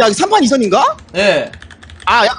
야 3판 2선인가? 예. 아, 야,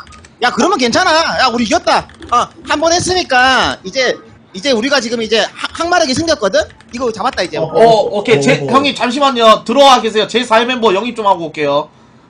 야, 그러면 괜찮아. 야, 우리 이겼다. 어, 한 번 했으니까, 이제, 이제 우리가 지금 이제 학- 항마력이 생겼거든? 이거 잡았다, 이제. 어, 어, 오케이. 제, 어. 형님, 잠시만요. 들어와 계세요. 제 4회 멤버 영입 좀 하고 올게요.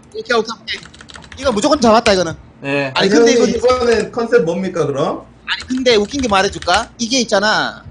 오케이, 오케이, 오케이. 이거 무조건 잡았다, 이거는. 예. 아니, 근데 이거- 이번엔 컨셉 뭡니까 그럼? 아니, 근데 웃긴 게 말해줄까? 이게 있잖아.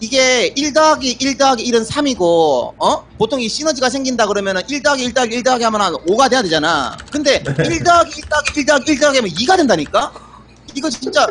이게 1 더하기 1 더하기 1은 3이고, 어? 보통 이 시너지가 생긴다 그러면은 1 더하기 1 더하기 1 더하기 하면 한 5가 돼야 되잖아. 근데 1 더하기 1 더하기 1 더하기 1 더하기 하면 2가 된다니까? 이거 진짜,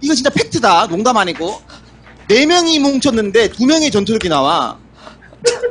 이거 진짜 팩트다. 농담 아니고. 4명이 뭉쳤는데 2명의 전투력이 나와.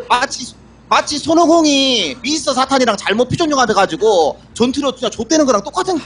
마치, 마치 손오공이 미스터 사탄이랑 잘못 피존용합해가지고 전투력 진짜 좆되는 거랑 똑같은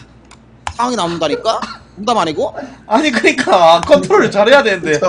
상황이 나온다니까? 농담 아니고? 아니, 그니까, 컨트롤을 잘해야 되는데.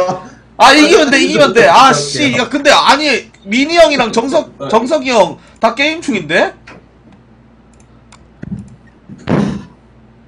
저 아, 이기면 돼, 이기면 돼. 아, 그럴게요. 씨. 야, 근데, 아니, 미니 형이랑 정석, 정석이 형, 다 게임 중인데?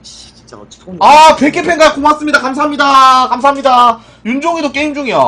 진짜 어처구니 아, 100개 팬가입 고맙습니다. 감사합니다. 감사합니다. 윤종이도 게임 중이야.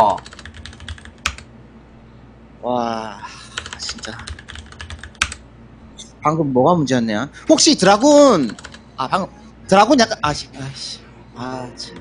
와 진짜 방금 뭐가 문제였냐 혹시 dragoon 아 방금 dragoon 약간 아씨 아씨 아 참.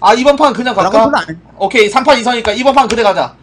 아, 이번 판 그냥 갈까? 안 오케이, 3판 이상이니까 이번 판 그래 가자.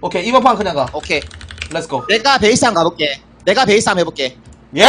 오케이, 이번 판 그냥 가. 오케이 let's go. 내가 베이스 한번 가볼게 내가 베이스 한번 해볼게 예?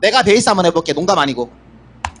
내가 베이스 한번 해볼게 농담 아니고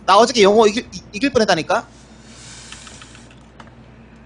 나 어저께 영어 이길, 이- 이길 뻔했다니까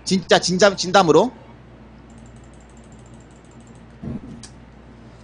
진짜 진담 진담으로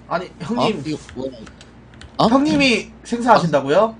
아니, 어? 형님, 이거 뭐야 어? 형님이 생사하신다고요?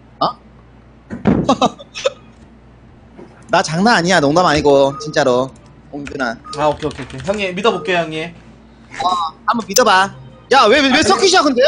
나 장난 아니야 농담 아니고 진짜로 옹준아 아, 오케이, 오케이, 오케이. 형님, 믿어볼게요, 형님. 한번 믿어봐 야왜왜 서킷이야 근데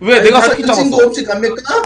왜 내가 다른 서킷 친구 잡았어? 없이 갑니까?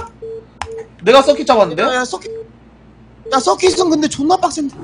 내가 서킷 잡았는데? 야, 야 서킷 야 서킷은 근데 존나 빡센데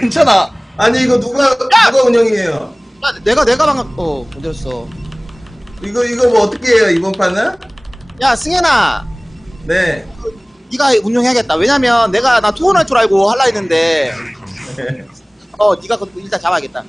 괜찮아. 아니 이거 누가 누가 운영이에요? 야 내가 내가 방금 어 건드렸어 이거 이거 뭐 어떻게 해요 이번 판은? 야 승현아 네. 네가 운영해야겠다 왜냐면 내가 나 투혼할 줄 알고 할라 했는데 어 네가 그 일단 잡아야겠다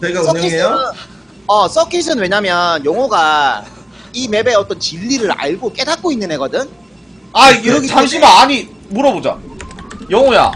제가 운영해요? 어 서킷은 왜냐면 용호가 이 맵의 어떤 진리를 알고 깨닫고 있는 애거든 아, 이게 그러기 잠시만, 아니, 물어보자. 영호야.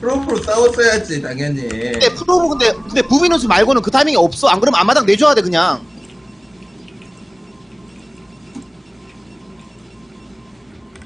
프로브로 싸웠어야지 당연히. 근데 프로브 근데 근데 부비누스 말고는 그 타이밍이 없어. 안 그러면 앞마당 내줘야 돼 그냥.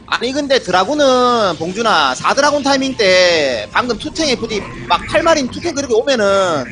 아니 근데 드라군은 봉준아 4드라군 타이밍 때 방금 투탱 FD 막 8마린 투탱 그렇게 오면은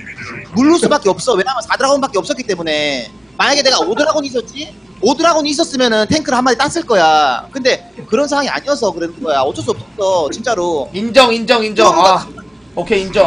물를 수밖에 없어. 왜냐면 4드라군밖에 없었기 때문에. 만약에 내가 5드라군 있었지 5드라군 있었으면은 탱크를 한 마리 땄을 거야 근데 그런 상황이 아니어서 그런 거야 어쩔 수 없었어 진짜로 인정, 인정, 인정. 아, 오케이, 인정.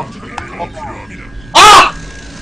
어. 아!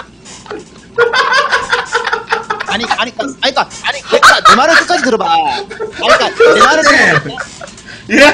아니 아니 아니 그러니까 아니 그러니까 내 말을 끝까지 들어봐. 아니 그러니까 내 말을 들어봐. 예?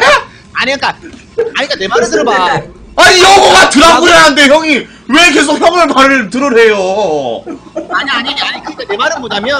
아니 그러니까 아니 그러니까 내 말을 들어봐. 아니, 영호가 드라군이라는데 형이 왜 계속 형을 말을 들으래요? 아니 아니 아니 그러니까 내 말은 뭐냐면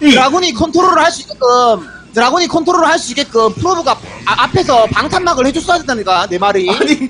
이- 드라군이 컨트롤을 할 수 있게끔 드라군이 컨트롤을 할 수 있게끔 프로브가 아- 앞에서 방탄막을 해줬어야 된다니까 내 말이. 아니,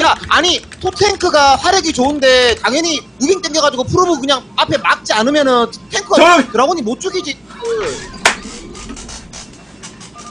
야 아니 two탱크가 화력이 좋은데 당연히 moving 땡겨가지고 probe 그냥 앞에 막지 않으면은 탱크가 저- dragoon이 못 죽이지.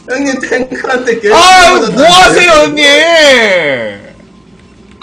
형님 탱크한테 계속 아. 뭐 하세요, 형님?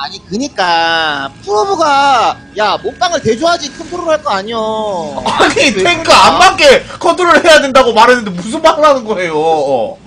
아니 그니까 probe가 야 몸빵을 대줘야지 컨트롤 할 거 아니여 아니, 왜 탱크 그러나? 안 맞게 컨트롤 해야 된다고 말했는데 무슨 말 하는 거예요?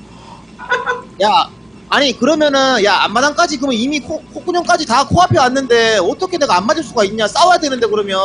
야 아니 그러면은 야 앞마당까지 그러면 이미 코, 콧구녕까지 다 코앞에 왔는데 어떻게 내가 안 맞을 수가 있냐 싸워야 되는데 그러면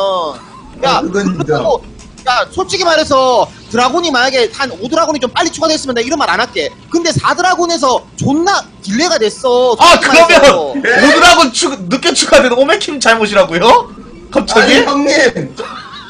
야 아, 그건 인정. 그렇다고 야 솔직히 말해서 드라곤이 만약에 한 5드라곤이 좀 빨리 추가됐으면 내가 이런 말 안 할게 근데 4드라곤에서 존나 딜레가 됐어 아. 그러면 오드라곤 추, 늦게 추가된 오메킴 잘못이라고요? 갑자기? 아니 형님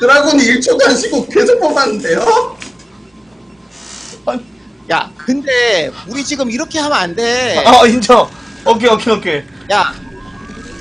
드라군이 1초도 안 쉬고 계속 뽑았는데요? 야 근데 우리 지금 이렇게 하면 안 돼 아, 인정. 오케이, 오케이, 오케이. 야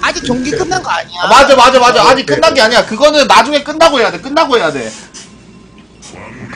아직 경기 끝난 거 아니야 아, 맞아, 맞아, 맞아. 아직 끝난 게 아니야. 그거는 나중에 끝나고 해야 돼. 끝나고 해야 돼.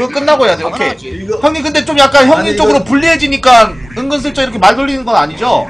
그 그거 끝나고 해야 돼 오케이 당연하지. 이거 형님 근데 좀 약간 형님 아니, 쪽으로 이거- 불리해지니까 은근슬쩍 이렇게 말 돌리는 건 아니죠?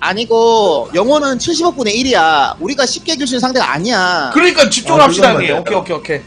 아니고 영호는 75분의 1이야. 우리가 쉽게 이길 수 있는 상대가 아니야. 그러니까 집중을 아, 합시다 그건 형님 맞아요. 오케이 오케이 오케이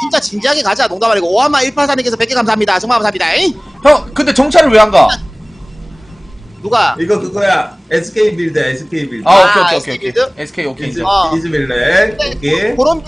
진짜 진지하게 가자. 농담 아니고 오하마 183님께서 100개 감사합니다. 정말 감사합니다. 에이? 형 근데 정찰을 왜 안 가? 누가? 이거 그거야 SK 빌드 SK 빌드 아, 아, 오케이 오케이 SK 오케이 오케이 빌드? SK 오케이 이즈, 어. 이즈밀렉 오케이 그런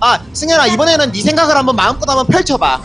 아 승현아 이번에는 네 생각을 한번 마음껏 한번 펼쳐봐.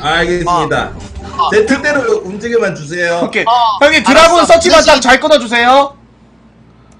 알겠습니다 어. 제 뜻대로 움직여만 주세요 오케이 어, 형님 드라군 알았어. 서치만 딱 잘 끊어주세요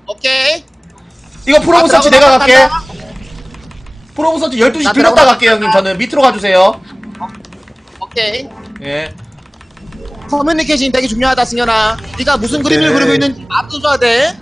오케이. 이거 probe 아, search 내가 갈게 간다. probe search 12시 나 들렸다 dragoon 갈게요 형님. 저는 밑으로 가주세요 오케이. 예 커뮤니케이션 되게 중요하다 승현아. 네가 무슨 그림을. 그리고 있는지 앞서줘야 돼.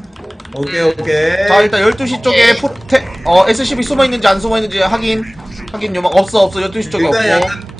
오케이 오케이. 자 일단 12시 쪽에 오케이. 프로, 테, 어, SCV 숨어있는지 안 숨어있는지 확인. 확인 요망 없어 없어. 12시 쪽에 일단 없고. 약간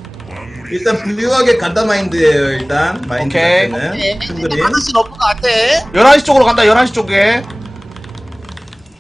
일단 불리하게 간다 마인드예요 일단. 마인드 오케이. 자체는. 오케이. 충분히. 하나씩 없을 것 같아. 11시 쪽으로 간다 11시 쪽에.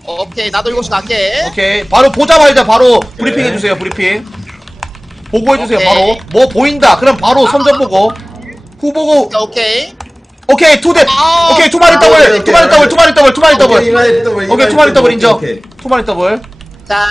오케이 나도 7시 갈게. 오케이. 바로 보자마자. 바로 브리핑 해주세요 브리핑. 보고해주세요 오케이. 바로. 뭐 보인다. 그럼 바로 선전 보고. 후 보고 오케이. 오케이 투대 아, 오케이 two마리 오케이, 더블 오케이. two마리 더블 투마리 더블 투마리 더블 오케이, 이마리 더블, 오케이 two마리 더블 인정 오케이. two마리 더블 자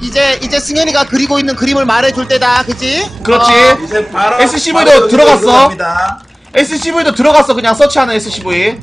이제 이제 승현이가 그리고 있는 그림을 말해줄 때다. 그치? 그렇지. 어, 이제 바로 SCV 도 바로 여기로 들어갔어. 들어갑니다. SCV도 들어갔어 그냥 서치하는 SCV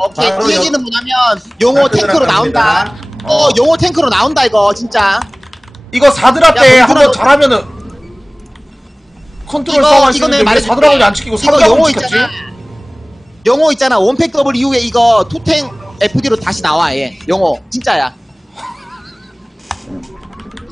오케이. 바로 그 여- 얘기는 뭐냐면 용호 바로 탱크로 들어갑니다. 나온다. 어, 어. 용호 탱크로 나온다 이거 진짜. 이거 4드랍 때 야, 한번 잘하면은 컨트롤 이거 싸움 할 수 이거는 있는데 왜 말해줄게. 4드랍을 안 지키고 이거 3드랍을 용호 지켰지? 있잖아. 용호 있잖아. 원팩 더블 이후에 이거 투탱 FD로 다시 나와 얘. 용호 진짜야.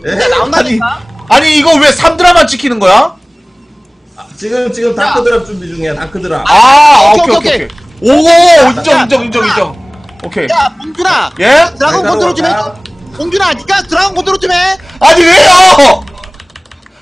예? 진짜 나온다니까. 아니 이거 왜 3드라만 찍는 거야? 지금 지금 dark drop 준비 중이야 dark drop 아, 오케이, 오케이, 오케이, 오케이, 오케이. 오, 인정, 야, 인정, 인정, 야. 인정. 오케이. 야 봉준아. 예? dragoon 잘 컨트롤 좀 해. 따라와. 봉준아, 네가 dragoon 컨트롤 좀 해. 아니, 왜요?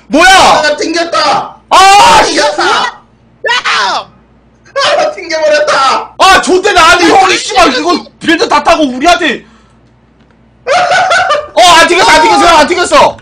뭐야? 아 튕겼다 아, 씨. 튕겼다 야! 아 튕겨버렸다 아, 존대나. 아니, 형이, 씨발, 이거 build 다 타고 우리한테. 어, 안 튕겼어, 안 튕겼어, 안 튕겼어.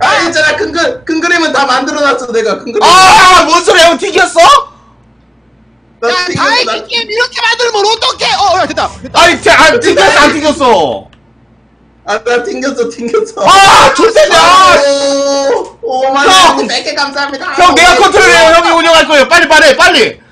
아 있잖아 큰, 그, 큰 그림은 다 만들어놨어 내가 큰 그림 아, 뭔 소리야, 형 튕겼어? 나 야, 튕겼어, 다행히 나- 게임 이렇게 만들면 어떡해? 어, 야, 됐다. 됐다. 아니, 튕, 안 튕겼어, 안 튕겼어. 아, 나 튕겼어, 튕겼어. 아, 존대나. 아, 오, 오만 형! 원, 100개 감사합니다. 형, 내가 컨트롤해요. 형이 운영할 거예요. 빨리, 빨리, 빨리.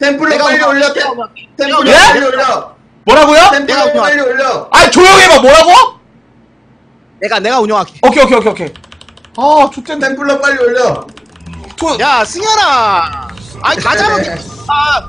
templar 내가 빨리 올려, 내가 템- 운영- templar 예? 빨리 올려. 뭐라고요? templar 내가 운영- 빨리 올려. 아, 조용해봐. 뭐라고? 내가 내가 운영할게. 오케이, 오케이, 오케이, 오케이. 아, 좋댄다. templar 빨리 올려. two, 야, 승현아. 아니, 가자면 네. 아.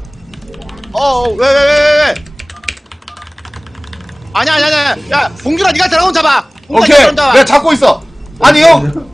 어, 왜, 왜, 왜, 왜, 왜? 아니야, 아니야, 아니야. 야, 봉준아, 네가 dragoon 잡아. 오케이. 잡아. 내가 잡고 있어. 아니, 형.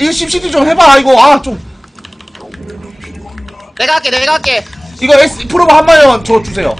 이거 SimCity 좀 해봐. 이거, 아, 좀. 내가 할게, 내가 할게. 이거 S, probe 한 마리만 줘 주세요.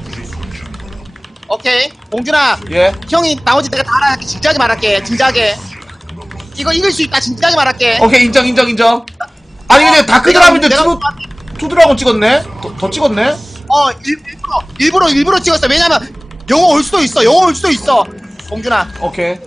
오케이. 봉준아, 예. 형이 나머지 내가 다 알아할게. 진지하게 말할게. 진지하게. 이거 이길 수 있다. 진지하게 말할게. 오케이, 인정, 인정, 인정. 아니, 근데 dark 내가- dra인데 내가- two, two dragoon 찍었네? 더, 더 찍었네? 어, 일, 일부러, 일부러, 일부러 찍었어. 왜냐면, 영호 올 수도 있어. 영호 올 수도 있어. 봉준아. 오케이.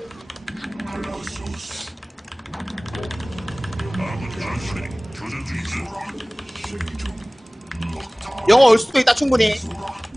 영호 올 수도 있다. 충분히.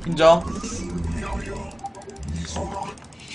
인정.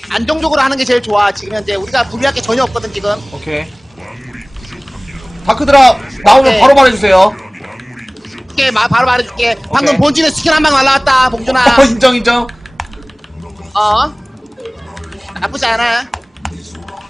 안정적으로 하는 게 제일 좋아. 지금 현재 우리가 불리할 게 전혀 없거든, 지금. 오케이. dark dra 나오면 오케이. 바로 말해주세요. 오케이, 마, 바로 말해줄게. 방금 오케이. 본진에 스킬 한방 날라왔다, 봉준아. 어, 인정, 인정. 어? 나쁘지 않아.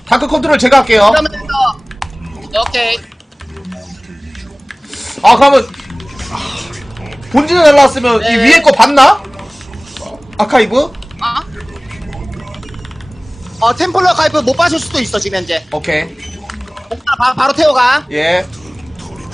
dark 컨트롤 제가 할게요. 그러면서, 오케이. 아, 그러면. 본진에 날라왔으면 이 네. 위에 거 봤나? 아카이브? 어? 어, templar 가입을 못 받을 수도 있어, 지금 현재. 오케이. 봉준아, 바, 바로 태워가. 예.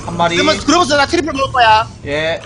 한 마리. 그러면, 그러면서 나 triple 먹을 거야. 예.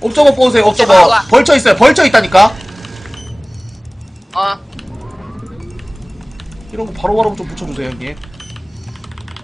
옵저버 뽑으세요, 옵저버. 가. vulture 있어요, vulture 있다니까? 어. 이런 거 바로바로 좀 붙여주세요, 형님.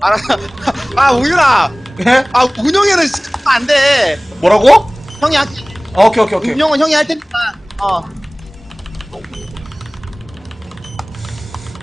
알아. 아, 우윤아. 예? 아, 운영에는 안 돼. 뭐라고? 형이 할게. 아, 오케이, 오케이, 오케이. 운영은 형이 할 테니까. 어.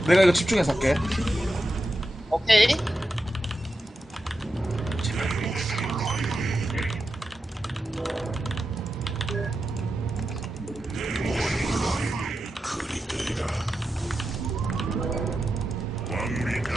내가 이거 집중해서 할게. 오케이.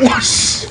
와씨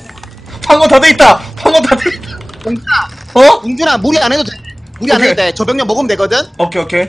방어 다 돼 있다 방어 다 돼 있다 봉준아, 어? 봉준아 무리 안 해도 돼. 무리 안 오케이. 해도 돼. 저 병력 먹으면 되거든. 오케이 오케이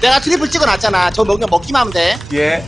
내가 triple 찍어놨잖아. 저 병력 막기만 하면 돼. 예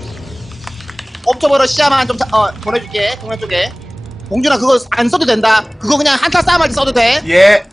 observer로 시야만 좀 타- 어, 보내줄게. 동네 쪽에. 봉준아 그거 안 써도 된다. 그거 그냥 한타 싸움할 때 써도 돼. 예.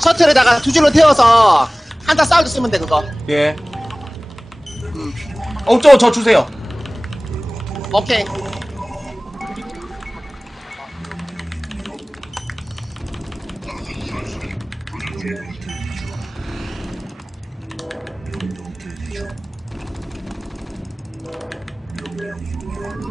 셔틀에다가 두 줄로 태워서 한타 싸울 때 쓰면 돼 그거. 예. 어, 저, 저 주세요. 오케이.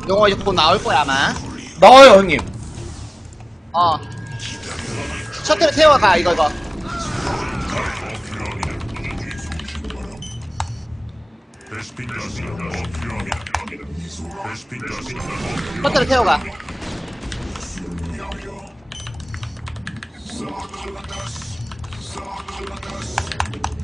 영어 이제 곧 나올 거야 아마. 나와요, 형님. 어. 셔틀 태워가 이거 이거. 셔틀 태워가.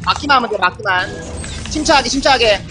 막기만 하면 돼 막기만. 침착하게 침착하게.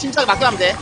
침착하게 막기만 하면 돼.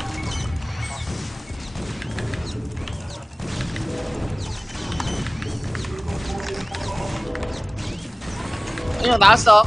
이거 나왔어.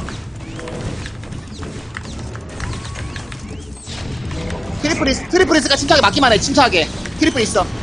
triple 있어, triple 있어 침착하게 막기만 해, 침착하게. triple 있어.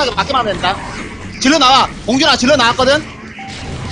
침착하게 막기만 하면 된다. zealot 나와. 봉준아, zealot 나왔거든?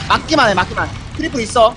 막기만 해, 막기만. triple 있어.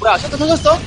뭐야, 셔틀 터졌어?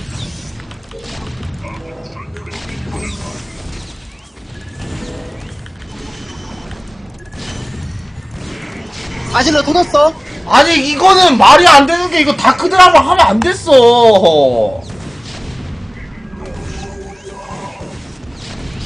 아 zealot 터졌어? 아니, 이거는 말이 안 되는 게 이거 다크드랍을 하면 안 됐어.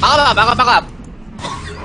막아봐, 막아, 막아.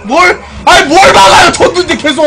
뭘, 아니, 뭘 막아요, 졌는데 계속.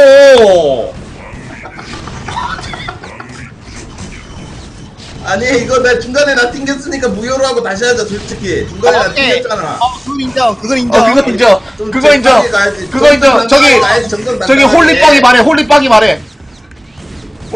아니 이거 나 중간에 나 튕겼으니까 무효로 하고 다시 하자 솔직히 중간에 나 오케이. 튕겼잖아 어, 그건 인정, 그건 인정. 어, 그거 인정. 좀 그거 인정. 가야지. 그거 인정. 저기, 가야지, 저기 나가야지. 홀리빵이 말해, 홀리빵이 말해.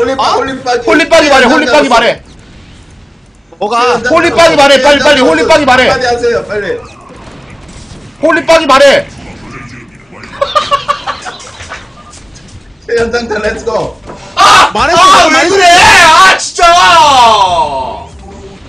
홀리빵 어? 홀리빵이 홀리빵이 말해, 홀리빵이 말해. 뭐가? 홀리빵이 말해, 빨리, 빨리, 홀리빵이 말해. 빨리 하세요 빨리 홀리빵이 말해. 최연장타 렛츠고 아! 말했어, 아, 왜 말했어. 그래! 아, 진짜!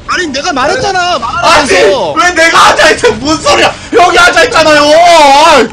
아니, 내가 말했잖아. 아니, 말하라고. 왜 내가 앉아있어? 무슨 소리야! 여기 앉아있잖아요! 아,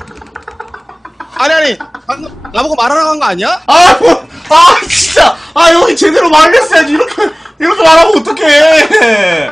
아니, 아니. 방금 나보고 말하라고 한 거 아니야? 아, 뭐, 아, 진짜! 아, 여기 제대로 말했어야지. 이렇게, 이렇게 말하면 어떡해!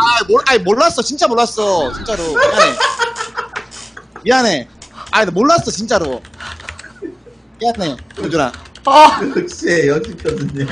아, 몰, 아니, 몰랐어. 진짜 몰랐어. 진짜로. 미안해. 미안해. 나 몰랐어. 진짜로. 미안해. 현준아. 아, 역시 연습거든요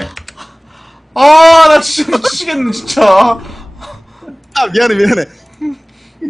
아, 나 진짜 미치겠네, 진짜. 아, 미안해, 미안해.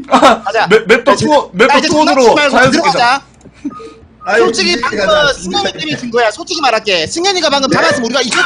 아, 가자. 맵, 맵도 투어, 야, 맵도 투어으로 말고 자연스럽게 자. 아이, 솔직히 방금 승현이. 때문에 진 거야. 솔직히 말할게. 승현이가 방금 네? 잡았으면 우리가 이겼어.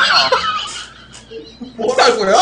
뭐라고요?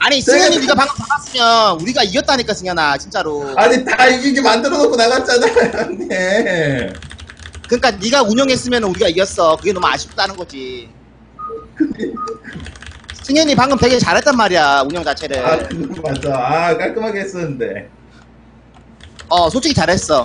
아니, 승현이 네가 방금 잡았으면 우리가 이겼다니까, 승현아. 진짜로. 아니 다 이기게 만들어 놓고 나갔잖아요 형님 그러니까 네가 운영했으면 우리가 이겼어. 그게 너무 아쉽다는 거지. 승현이 방금 되게 잘했단 말이야. 운영 자체를. 아 그거 맞아 아 깔끔하게 했었는데 어, 솔직히 잘했어.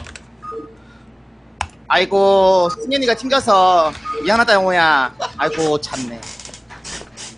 아이고, 승현이가 튕겨서 미안하다, 영호야. 아이고, 참네.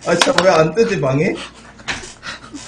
아 진짜 왜안 뜨지 방이?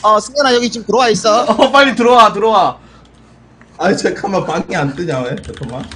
어, 승현아 여기 지금 들어와 있어. 어, 빨리 들어와, 들어와. 아니 잠깐만 방이 안 뜨냐 왜? 잠깐만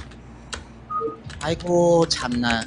아이고, 참나.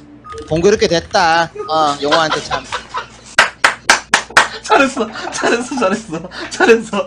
공교롭게 됐다. 어, 영호한테 참. 잘했어, 잘했어, 잘했어, 잘했어,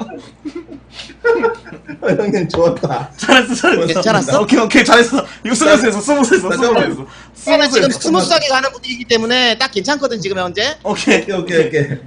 어, 형님 좋았다. 잘했어, 잘했어. 괜찮았어? 오케이, 오케이, 잘했어. 이거 스무스에서, 스무스에서. 스무스에서. 지금 스무스에서. 스무스하게 가는 분위기이기 때문에 딱 괜찮거든 지금 현재 오케이, 오케이 오케이 오케이.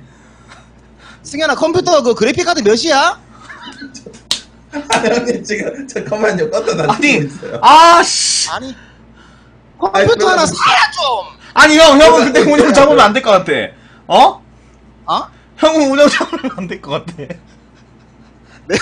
승현아 컴퓨터 그 그래픽 카드 몇이야? 아 형님 지금 잠깐만요. 껐다 다 아니, 있어요. 아, 씨. 아니 컴퓨터 그럼- 하나 사라 좀 아니, 형, 형은 근데 운영 잡으면 안 될 것 같아. 어? 어? 형은 운영 잡으면 안될 것 같아.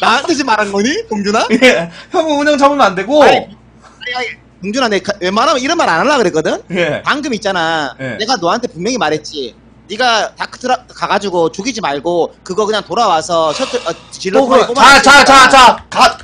나한테 지금 말한 거니? 봉준아? 예, 형은 운영 잡으면 안 되고, 아니, 아니, 아니, 봉준아 내 가- 웬만하면 이런 말 안 하려고 그랬거든? 예. 방금 있잖아 예. 내가 너한테 분명히 말했지 네가 다크트라 가가지고 죽이지 말고 그거 그냥 돌아와서 셔틀 어, 질러 또 그, 자, 자, 자, 자, 가,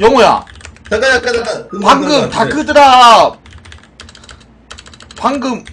영호야. 잠깐 잠깐 잠깐. 방금 금방. 다크드라 방금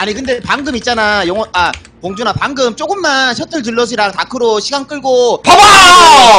아니 근데 방금 있잖아 영원 아 봉준아 방금 조금만 셔틀 질럿이랑 다크로 시간 끌고 봐봐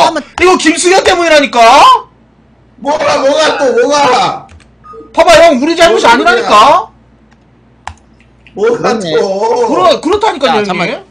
하면 이거 김수현 때문이라니까 뭐가 뭐가 또 뭐가 봐봐 형 우리 잘못이 뭔 아니라니까 뭐가 그러네. 또. 그러, 그렇다니까 야, 형님 잠깐만.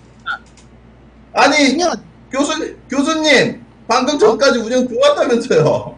아니 승현아 교수 교수님 방금 전까지 운영 좋았다면서요.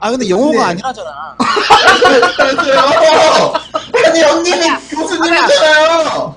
아 근데 영호가 네. 아니라잖아. 아니 형님이 교수님이잖아요.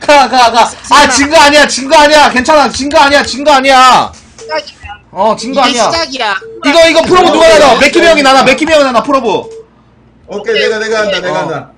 가 가 가 아 진 거 아니야 진 거 아니야. 괜찮아. 진 거 아니야 진 거 아니야. 어 진 거 이게 아니야. 시작이야. 이거 이거 probe 누가 나나 메킴이 형이 나나 메킴이 형이 나나 probe 오케이 내가 내가 한다 내가 어. 한다.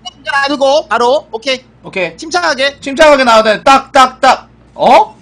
아니고 바로? 오케이. 오케이. 침착하게. 침착하게 나와야 돼 딱 딱 딱. 어?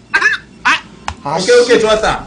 아, 오케이 오케이. 좋았다.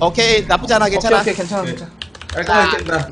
오케이 나쁘지 않아. 오케이 괜찮아. 오케이 괜찮아 오케이. 괜찮아. 깔끔하게 깬다.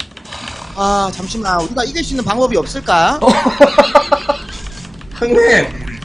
아 잠시만 우리가 이길 수 있는 방법이 없을까? 어. 형님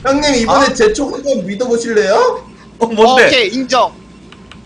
형님 이번에 어? 제 촉 한번 믿어보실래요? 어 뭔데 오케이 인정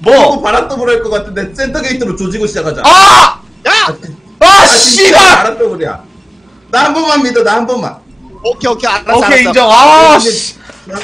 이거 뭐? 바람더블 할것 같은데 센터 게이트로 조지고 시작하자. 아! 야 아, 진짜 씨발! 바람더블이야. 나 한 번만 믿어 나 한 번만. 오케이 오케이 알았어 오케이, 알았어 인정. 아, 씨.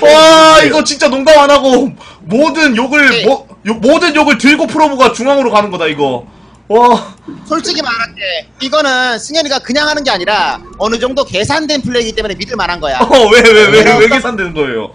와, 이거 진짜 농담 안 하고, 모든 욕을, 오케이. 모, 요- 모든 욕을 들고 프로브가 중앙으로 가는 거다, 이거. 와, 솔직히 말할게 이거는 승현이가 그냥 하는 게 아니라 어느 정도 계산된 플레이이기 때문에 믿을 만한 거야 어, 왜, 왜, 왜, 왜 어떤- 계산되는 거예요?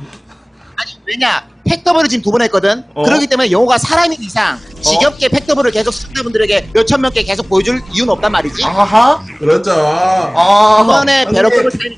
아니 왜냐 팩더블을 지금 두 번 했거든 어? 그렇기 때문에 영호가 사람인 이상 지겹게 팩더블을 계속 시청자분들에게 몇천 명께 계속 보여줄 이유는 없단 말이지 아하? 그렇죠. 아, 이번에 아니, 베러클을 이게-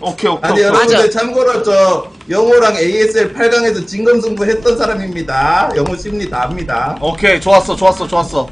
오케이, 오케이, 아니 오케이. 여러분들 맞아. 참고로 저 영호랑 ASL 8강에서 진검승부 했던 사람입니다. 영호 심리 다 압니다. 오케이, 좋았어, 좋았어, 좋았어.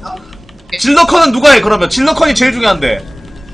질러컨은 누가 해, 그러면? 질러컨이 제일 중요한데.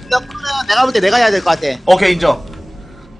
이거는 내가 볼 때 내가 해야 될 것 같아 오케이, 인정.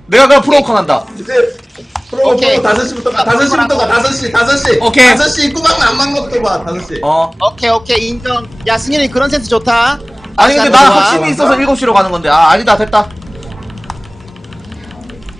내가 그럼 프로컨 한다. 이제 프로 오케이. 프로 5시부터 가 5시부터 가 5시 5시 오케이. 5시 입구방 안만 것도 봐 5시 어. 오케이 오케이 인정 야 승현이 그런 센스 좋다 아니, 근데 좋아. 확신이 있어서 7시로 가는 건데. 아, 아니다, 됐다.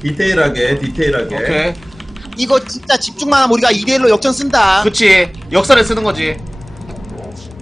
디테일하게 디테일하게 오케이. 이거 진짜 집중만 하면 우리가 2대1로 역전 쓴다 그치. 역사를 쓰는 거지.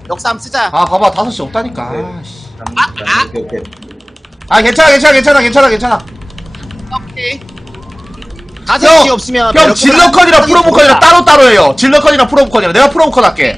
역사 한번 쓰자 아, 봐봐, 5시 없다니까. 네. 아, 씨. 아, 오케이 오케이 아, 괜찮아, 괜찮아, 괜찮아, 괜찮아, 괜찮아. 오케이 가세시 형, 없으면 형 질러컨이랑 거야. 따로 따로 해요. 질러컨이랑 프로보컨이랑 내가 프로보컨 할게.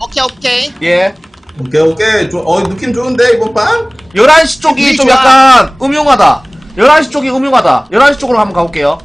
오케이 오케이 예. 오케이 오케이 조, 어 느낌 좋은데 이번 판 11시 쪽이 좀 좋아. 약간 음흉하다. 11시 쪽이 음흉하다. 11시 쪽으로 한번 가볼게요.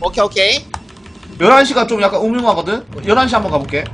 오케이 오케이 11시가 좀 약간 음흉하거든. 11시 한번 가볼게.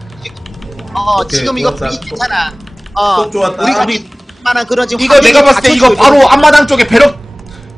어 오케이, 지금 이거 좋았다. 분위기 괜찮아 어 또 좋았다. 우리가 우리- 만한 그런 지금 이거 내가 봤을 때 이거 바로. 앞마당 쪽에 배럭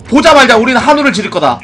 보자마자 우리는 한우를 지를 거다.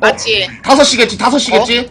맞지 5시겠지, 5시겠지?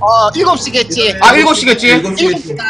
어 일곱 시겠지 아, 일곱 시겠지? 일곱 일곱 시겠지 시다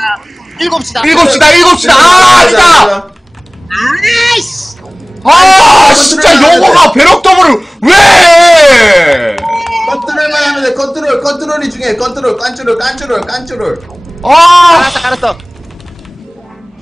일곱 시다 7시다, 7시다. 아, 아니다! 아이씨 아, 진짜 영호가 barracks 더블을 왜 해! 컨트롤만 하면 돼 컨트롤 컨트롤이 중요해 컨트롤 깐추롤 깐추롤 깐추롤 아, 알았어 알았어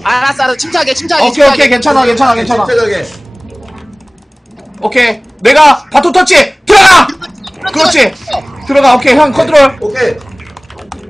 알았어 알았어 침착하게 침착하게 오케이, 오케이, 괜찮아, 괜찮아, 괜찮아. 침착하게 오케이. 내가 바톤 터치! 들어가! 그렇지! 들어가, 오케이, 형 컨트롤. 오케이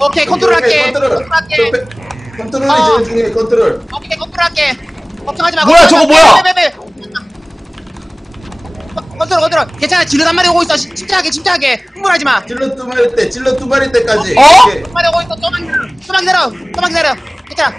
오케이 컨트롤 할게 컨트롤 컨트롤 할게 컨트롤이 어. 제일 중요해 컨트롤 오케이 컨트롤 할게 걱정하지 마 뭐야, 저거 마. 뭐야? 빼, 빼, 빼, 빼. 컨트롤 컨트롤. 괜찮아. zealot 한 마리 오고 있어. 시- 침착하게 침착하게 흥분하지 마. zealot 두 마리 때 zealot 두 마리 때까지. 어? 오케이. 한 마리 오고 있어. 좀만 기다려. 좀만 기다려. 좀만 기다려. 괜찮아.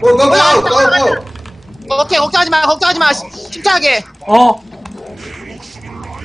go go go go go. 오케이. 걱정하지 마. 걱정하지 마. 시- 침착하게 어.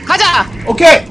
가자. 오케이.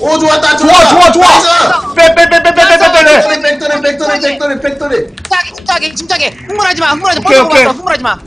오 좋았다 좋아 좋아 좋아. nice. 빼빼빼빼빼 빼빼 factory factory factory factory factory 침착하게 침착하게 침착하게 흥분하지 마. 흥분하지 마. 오케이, 오케이. 흥분하지 마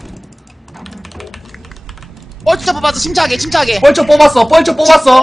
vulture 뽑았어. 침착하게 침착하게 vulture 뽑았어 vulture 뽑았어.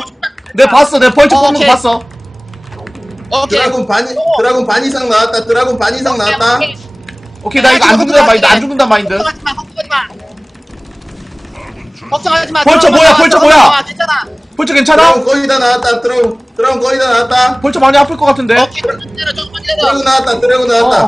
내 봤어 내 vulture 어, 뽑는 거 오케이. 봤어. 오케이. dragoon 반 dragoon 반 이상 나왔다 dragoon 반 이상 나왔다. 오케이. 오케이 나 이거 안 마인드 안 죽는단 마인드. 걱정하지 마 걱정하지 마. 걱정하지 마. 벌써 들어가, 뭐야, 벌써 뭐야? 괜찮아. 벌쳐 괜찮아? 드라군 거의 다 나왔다 드라군 드라군 거의 다 나왔다. 벌쳐 많이 아플 것 같은데. 오케이 조금만 기다려 조금만 기다려. 드라군 나왔다 드라군 나왔다.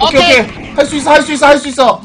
어 오케이. 오케이. 할 수 있어 할 수 있어 할 수 있어.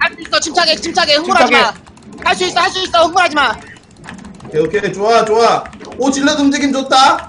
할수 있어. 침착해 침착해. 흥분하지 침착해. 마 할 수 있어 할 수 있어. 흥분하지 마. 오케이 오케이. 좋아 좋아. 오 질럿 움직임 좋다.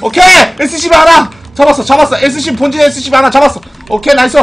오케이. SCB 하나. 잡았어 잡았어. SCB 본진 SCB 하나 잡았어. 오케이 nice.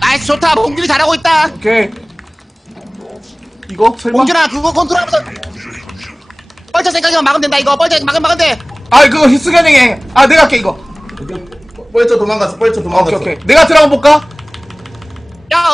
nice 좋다. 봉준이 잘하고 있다. 오케이. 이거 설마? 봉준아 그거 컨트롤하면서 vulture 생각이만 막으면 된다 이거. vulture 막으면 막으면 돼. 아 그거 히스견이 아 내가 할게 이거. vulture 도망갔어 vulture 도망갔어. 오케이. 오케이 내가 dragoon 볼까?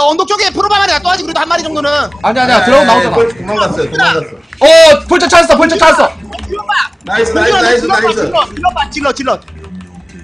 야 언덕 쪽에 probe 한 마리가 또 하지 그래도 한 마리 정도는. 아니야 아니야. dragoon 나오잖아. vulture 도망갔어요. 도망갔어 어 vulture 찾았어 vulture 찾았어. 찔러봐. nice nice nice nice. 찔러봐 찔러 찔러.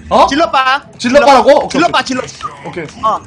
어? 찔러봐. 찔러봐라고? 오케이, 찔러봐 찔러. 오케이. 어.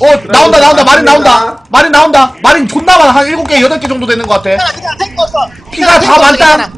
어 나온다 나온다. marine 나온다. marine 나온다. marine 존나 많아. 한 7개 8개 정도 되는 것 같아. 괜찮아 괜찮아. 탱크 없어. 피가 다 많다.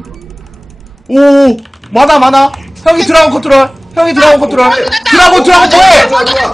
오 많아 많아. 형이 dragoon 컨트롤. 형이 dragoon 컨트롤. dragoon dragoon 뭐해. 좋아 좋아.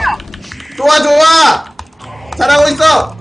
좋아 좋아 잘하고 있어.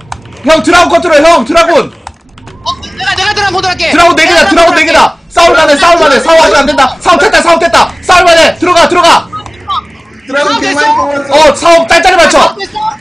형 dragoon 컨트롤 형 dragoon 어, 내가 내가 dragoon 컨트롤할게. dragoon 4개다 dragoon 4개다. 싸울만해 싸울만해. 싸움하면 안된다. 싸움 됐다 싸움 됐다. 싸울만해. 들어가 들어가. dragoon 개? 많이 뽑았어. 어 사업 짤짤이 맞춰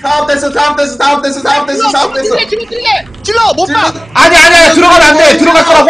사업 됐어? 사업 됐어 사업 됐어 사업 됐어 사업 됐어 zealot zealot zealot 몸빵 아니 아니 아니 들어가면 안돼. 들어갈 거라고?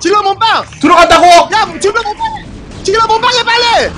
zealot 몸빵 들어간다고? 야 zealot 몸빵 zealot 몸빵해 빨리.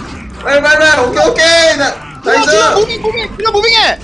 빨리 빨리 빨리. 오케이 오케이. 나, nice moving moving zealot moving해.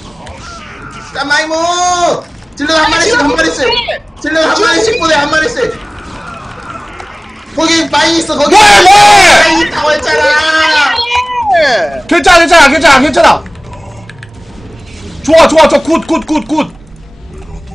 자 마이무 zealot 한 마리씩 한 마리씩 zealot 한 마리씩 보내 한 마리씩 거기 mine 있어 거기. 뭐해, 뭐해! mine 했잖아. 예. 괜찮아 괜찮아 괜찮아 괜찮아. 좋아 좋아 저 good good good good.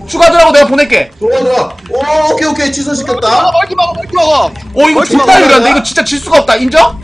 추가들하고 내가 보낼게. 좋아 좋아. 오 오케이 오케이. 취소시켰다. multi 먹어 multi 먹어 어. 이거 존나 유리한데? 이거 진짜 질 수가 없다. 인정?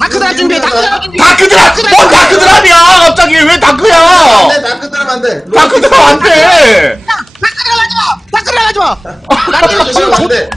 다크드랍 준비해 다크드랍 준비해. 다크드랍! 뭔 다크드랍이야 갑자기. 왜 다크야? 안돼 다크드랍 안돼. 다크드랍 안돼! 다크드랍 하지마! 다크드랍 하지마! 다크드랍 안돼.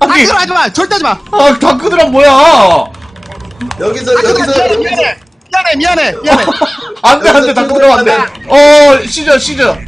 아니. 다크드랍 하지마. 절대 하지마. 아 dark drop 뭐야? 여기서 dark drop 여기서. 미안해 여기서 미안해. 미안해 미안해 미안해. 안 돼 안 돼. dark drop 안 돼. 어 시저 시저. 야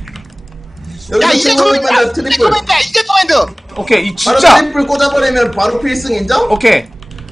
여기서 이제 친구들 만나 이제 triple. command야. 이제 command. 오케이 이 바로 진짜. triple 꽂아버리면 바로 필승 인정? 오케이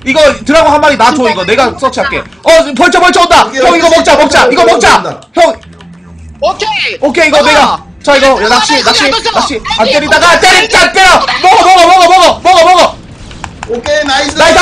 이거 dragoon 한 마리 놔줘 이거. 내가 search할게. 어 vulture vulture 온다. 오케이, 형 이거 오케이. 먹자 먹자. 이거 먹자. 형. 오케이. 오케이 이거 어. 내가. 자 이거 야, 낚시 아니, 낚시 아니, 낚시. 안 때리다가 아니, 때리 아니, 짜 때려 먹어 먹어 먹어 먹어. 먹어 먹어. 오케이 nice. nice.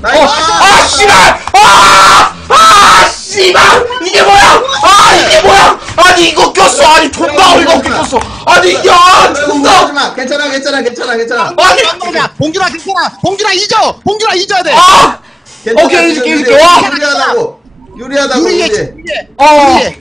nice. 어아 씨발. 아아 씨발! 이게 뭐야? 아 이게 뭐야? 아니 이거 꼈어. 아니 존나 어이가 없게 꼈어. 아니 야 존나. 하지마. 괜찮아 괜찮아 괜찮아 괜찮아. 아니 봉준아 봉준아 괜찮아. 봉준아 잊어. 봉준아 잊어야 돼. 아! 괜찮아, 오케이, 이렇게, 유리해. 이렇게, 와. 유리하다고. 유리하다고 유리해 유리해. 유리해. 어. 유리해.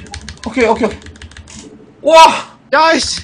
오케이 오케이 와. 야이씨.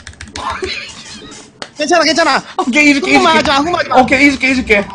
괜찮아 괜찮아. 오케이 이렇게 흥분만 하지 마 흥분하지 마 오케이 이렇게 이렇게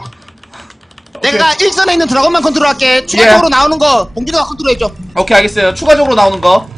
내가 일선에 있는 dragoon만 컨트롤할게. 추가적으로 예. 나오는 거 봉준이가 컨트롤해줘. 오케이 알겠어요. 추가적으로 나오는 거.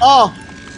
어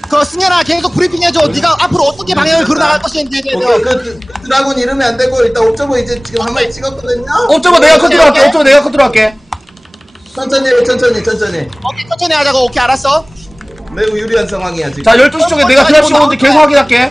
그 승현아 계속 브리핑해줘. 네가 앞으로 어떻게 방향을 걸어 나갈 것인지에 오케이. 대해서 그, 드- 그 dragoon 이름이 안 되고 일단 옵저버 이제 지금 한 마리 찍었거든요? 어쩌고 내가 컨트롤할게. 어쩌고 내가 컨트롤할게. 천천히 해 천천히 천천히. 오케이 천천히 하자고. 오케이 알았어. 매우 유리한 상황이야 지금. 자 12시 쪽에 내가 dropship 오는데 계속 확인할게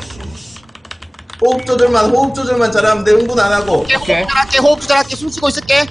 호흡 조절만 호흡 조절만 잘하면 돼. 흥분 안 하고. 오케이 오케이. 호흡 잘할게 호흡 잘할게. 숨 쉬고 있을게.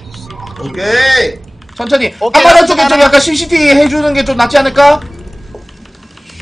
오케이. 천천히. 오케이, 한마디 쪽에 좀 않아. 약간 CCTV 해주는 게 좀 낫지 않을까?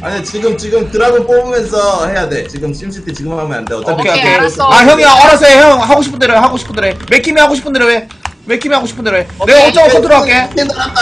아니 지금 지금 dragoon 뽑으면서 해야 돼. 지금 심시티 지금 하면 안 돼. 어차피 오케이 오케이, 알았어. 아 형이 알아서 해형 하고 싶은 대로 해. 하고 싶은 대로 해. 맥킴이 하고 싶은 대로 해. 맥킴이 하고 싶은 대로 해. 내가 오케이. 어쩌고 컨트롤할게. 스캔 달았다.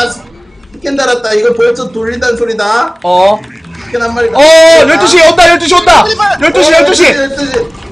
스캔 달았다. 이걸 벌써 돌린다는 소리다. 어어 스캔 한 마리 어, 12시에 온다. 12시 온다. 12시 12시. 12시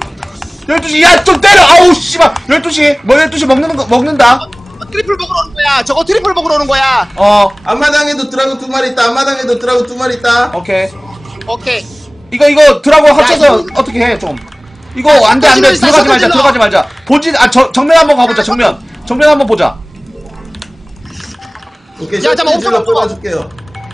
12시 야 좀 때려 아우 씨발 12시 뭐 12시 먹는 거 먹는다 triple 먹으러 오는 거야. 저거 triple 먹으러 오는 거야. 어 앞마당에도 dragoon 두 마리 있다. 앞마당에도 dragoon 두 마리 있다. 오케이 오케이. 이거 이거 dragoon 합쳐서 이거- 어떻게 해 좀. 이거 야, 안돼 안돼 들어가지 말자 들어가지 말자. 본진 아 저, 정면 한번 가보자 정면 정면 한번 보자. 오케이. 야, 잠깐만, 셔틀 엎어. 뽑아줄게요.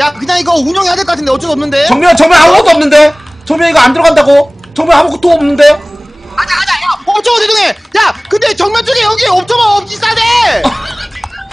야 그냥 이거 운영해야 될 것 같은데 어쩔 수 없는데. 정면 정면 아무것도 없는데 정면 이거 안 들어간다고 정면 아무것도 없는데 가자 가자. 야 멈춰 대중해. 야 근데 정면 쪽에 여기 옵저버 없지 싸대.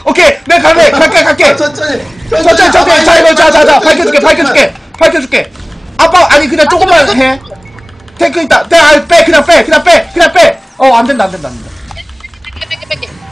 오케이 내가 갈래 갈게 갈게 천천히. 천천히 천천히 자 이거 자자자 밝혀줄게 밝혀줄게 밝혀줄게 아빠 아니 그냥 조금만 해 탱크 있다 빼빼 그냥 빼 그냥 빼 그냥 빼어 안된다 안된다 안된다.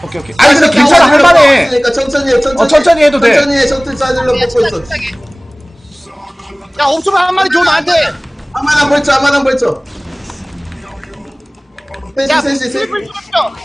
오케이 오케이 아니 근데 괜찮아 할만해 그러니까 천천히 해. 천천히. 어, 천천히 해도 돼. 천천히 해. 셔틀 사zealot 야, 뽑고 있어. 야 옵저버 한 마리 줘 나한테. 앞마당 vulture. 앞마당 vulture. 야 셋이 셋이 셋. triple 줬어.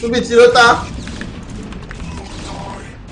수비 지렸다.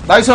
nice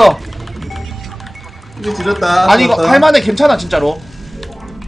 수비 지렸다. 아니 이거 좋았다. 할만해 괜찮아 진짜로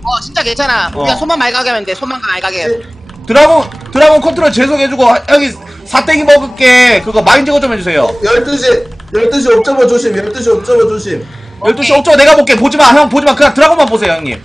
어 진짜 괜찮아. 어. 우리가 손만 맑게 하면 돼. 손만 맑게. dragoon dragoon 컨트롤 죄송해주고 여기 사땡이 먹을게 그거 mine 제거 좀 해주세요 12시 12시 옵저버 조심 12시 옵저버 조심 12시 5초 내가 볼게 보지마 형 보지마 그냥 dragoon만 보세요 형님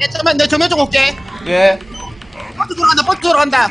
야 잠깐만 내 정면 좀 올게. 예 버스 돌아간다. 버스 돌아간다.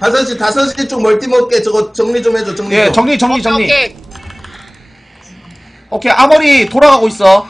5시 5시 쪽 multi 먹게 저거 정리 좀 해줘 정리 예, 좀. 정리, 정리, 정리. 오케이. 오케이, 아머리 돌아가고 있어.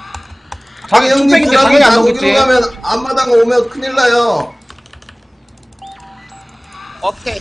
자기 형님 불하고 당연히 안 자고 나오겠지. 가면 앞마당 오면 큰일 나요 오케이.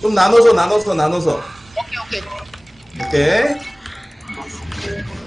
좀 나눠서 나눠서 나눠서 오케이 오케이. 오케이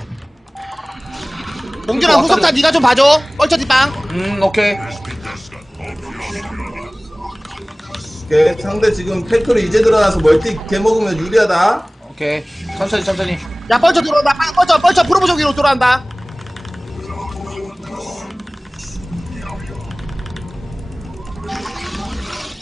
봉준아 후속타 네가 좀 봐줘. 뻘쳐 뒷방. 음, 오케이. 오케이 상대 지금 팩토리 이제 들어가서 멀티 개 먹으면 유리하다 오케이. 천천히, 천천히. 야 vulture 들어온다. 빨리 vulture vulture probe 저기로.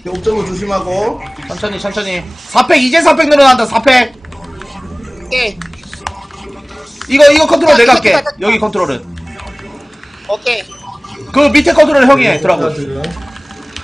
오케이, 옵저버 조심하고 천천히, 천천히. 4팩, 이제 4팩 늘어난다, 4팩. 오케이. 이거, 이거 컨트롤 야, 내가 할게. 여기 컨트롤은. 오케이. 그 밑에 컨트롤 형이 해, dragoon. 지금.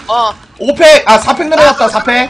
어. 5팩, 아, 4팩 늘어났다, 4팩.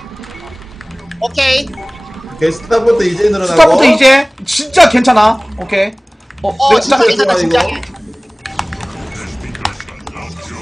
오케이. 오케이 starport 이제 늘어나고 starport 이제. 진짜 괜찮아. 오케이. 어, 어 진짜 딱- 괜찮다 진짜.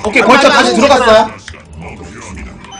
오케이, vulture 다시 들어갔어.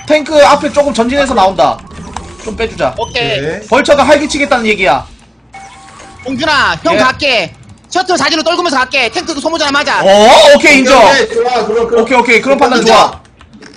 탱크 앞에 조금 전진해서 나온다. 좀 빼주자. 오케이. 오케이 vulture가 활개치겠다는 얘기야. 봉준아 형 예. 갈게. 셔틀 사진로 떨구면서 갈게. 탱크 소모전화 맞아. 어, 오케이, 인정. 오케이, 좋아 그럼 그럼 오케이 오케이 그런 판단 좋아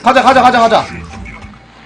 가자 가자 가자 가자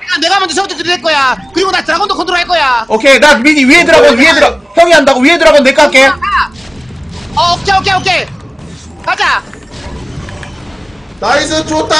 내가, 내가 먼저 셔틀 들릴 거야. 그리고 나 dragoon도 컨트롤 할 거야. 오케이 나 미니 위에 dragoon 위에 dra 형이 한다고 위에 dragoon 내가 할게 가. 어 오케이 오케이 오케이. 가자. nice 좋다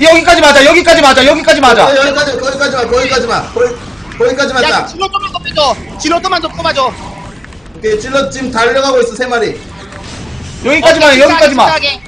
여기까지 맞아 여기까지 맞아 여기까지 어, 맞아 여기까지 거기까지만 거기까지만 거기, 거기까지만 야딱 진로 좀만 더 빼줘. 진로 좀만 더 뽑아줘. 오케이 찔러 지금 달려가고 있어 세 마리 여기까지만 해, 오케이, 여기까지만 침착하게.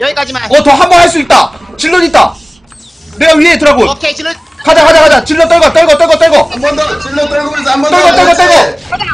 여기까지만. 어 더 한 번 할 수 있다 질럿 있다 내가 위에 드라곤 오케이 진로 가자 가자 가자 질럿 떨궈 떨궈 떨궈 떨궈 한 번더 찔러 떨구면서 한번 떨궈, 더 떨궈, 그렇지. 떨궈. 가자.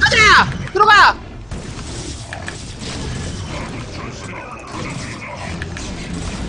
가자. 들어가.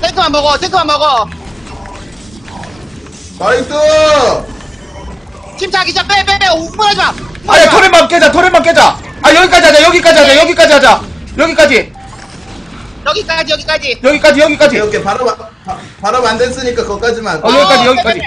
탱크만 먹어. 탱크만 먹어. nice 침착하게 자 빼, 빼, 빼. 흥분하지 마. 아야 turret만 깨자 turret만 깨자 아 여기까지 하자 여기까지 하자 여기까지 하자 여기까지 여기까지, 여기까지. 여기까지 여기까지 오케이 오케이 바로 바, 바, 바로 안 됐으니까 거기까지만 어, 여기까지, 어, 여기까지.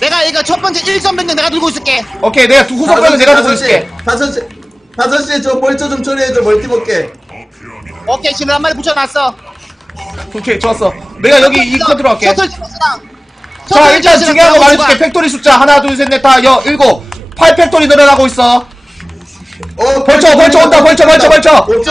내가 이거 첫 번째 1선 밴드 내가 들고 있을게. 오케이 내가 두 후속 빼고 내가 들고 있을게 다섯 시 다섯 시에 저 vulture 좀 처리해줘 멀티 먹게 오케이, 진로 한 마리 붙여놨어. 오케이 좋았어 내가 여기 이 컨트롤 할게 셔틀 지나스랑. 자 일단 중요한 거 말해줄게 팩토리 숫자 하나 둘 셋 넷 다 여 일곱 팔 팩토리 늘어나고 있어 어 벌쳐, 벌쳐 온다, 벌쳐, 벌쳐, 벌쳐. 5.5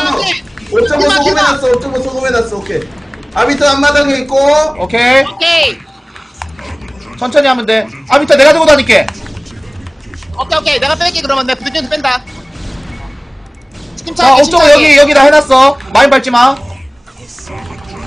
5.5 해봐, 소금해놨어 5.5 소금해놨어 오케이 아비터 앞마당에 있고 오케이 오케이. 천천히 하면 돼 아비터 내가 들고 다닐게 오케이, 오케이. 내가 뺄게, 그러면. 내 부대쪽에서 뺀다. 자 침착하게, 옥저버 침착하게. 여기 여기다 해놨어 많이 밟지마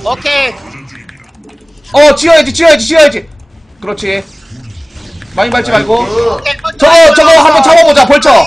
오케이. 어 지어야지 지어야지 지어야지 그렇지 많이 밟지 말고 오케이. 저거 저거 한번 잡아보자 벌쳐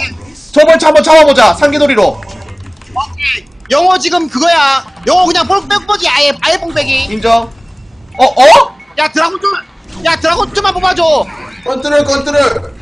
저 벌쳐 한번 잡아보자 상기돌이로 오케이. 영어 지금 그거야. 영어 그냥 뽕백보지 아예 아예 뽕백이. 인정. 어 어? 야 드라곤 좀. 야 드라곤 좀만 뽑아줘. 컨트롤 컨트롤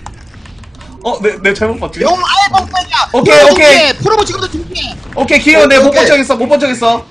어 내 내 잘못 봤지. 영어 아예 뽕백이야. 오케이, 오케이. 프로모 지금부터 준비해. 오케이 기회는 내가 못본 오케이. 적 있어 못본적 있어.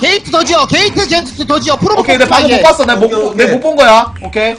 게이트 더 지어. 게이트 게이트 더 지어. 프로모 오케이 내 방금 못 봤어. 오케이, 오케이. 내못내 못본 거야. 오케이.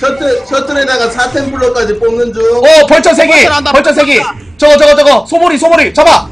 셔틀 셔틀에다가 사템플러까지 뽑는 중 어 벌처 세기 벌처 나온다, 벌처 벌처 세기. 저거 저거 저거 소몰이 소몰이 잡아.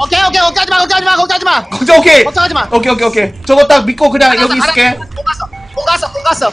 오케이 오케이 걱정하지 마 걱정하지 마 걱정하지 마. 걱정 오케이. 걱정하지 마. 오케이 오케이 오케이. 저거 딱 믿고 그냥 여기 있을게. 공 갔어. 공 갔어. 공 갔어.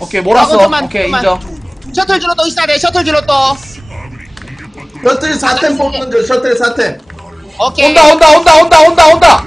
오케이 몰았어. 잠깐만, 오케이 잠깐만. 인정. 셔틀 줄로 또 있어야 돼. 셔틀 줄로 또. 셔틀 사템 뽑는 중 셔틀 사템 오케이. 온다 온다 온다 온다 온다 온다.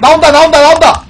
나온다 나온다 나온다.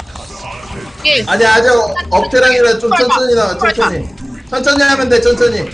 오케이. 아니 아직 업테랑이라 좀 천천히 나와 천천히 천천히 하면 돼 천천히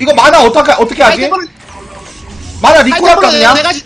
이거 만화 어떻게 어떻게 하지? 하이템플 만화 리콜 할까 그냥? 내가 지.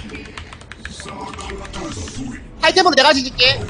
하이템으로 내가 지질게.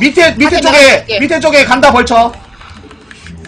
밑에 밑에 하이템 쪽에. 밑에 쪽에 간다 벌쳐.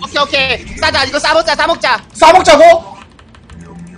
오케이 오케이. 싸자 이거 싸먹자 싸먹자. 싸먹자고?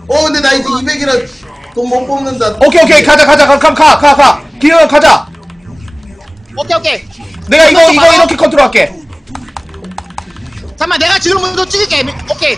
어 근데 나 이제 200이라 돈 못 뽑는다 오케이 오케이 가자 가자 가가 가 가. 기현 가자. 오케이 오케이. 내가 이거 이거. 이렇게 컨트롤할게. 잠깐만 내가 지금 먼저 찍을게. 오케이.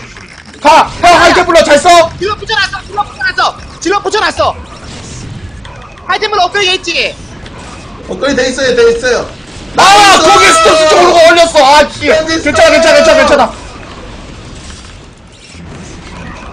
가. 형 하이템플러 잘 써. 질러 붙여놨어. 질러 붙여놨어. 질러 붙여놨어. 하이템으로 업그레이드 했지. 업그레이드 돼 있어요 돼 있어요 아. 거기 스토스 쪽으로 올렸어. 아 씨. 괜찮아. 괜찮아 괜찮아 괜찮아.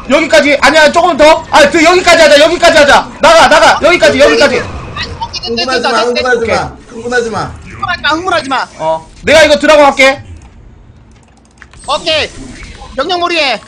여기까지 아니야 조금 더. 아 그 여기까지 하자 여기까지 하자. 나가 나가 여기까지 여기까지. 오케이 흥분하지 마. 흥분하지 마 흥분하지 마 흥분하지 마 흥분하지 마. 어 내가 이거 드라고 할게. 오케이. 명령몰이해.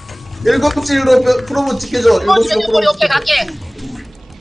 7시로 프로모 지켜줘 7시로 명령몰이 프로모 오케이 지켜줘 갈게.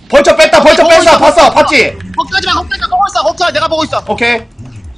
vulture 뺐다 vulture 보고 뺐어 있어, 봤어 보고 봤지? 있어. 걱정하지 마 걱정하지 마 보고 있어 걱정 내가 보고 있어. 오케이.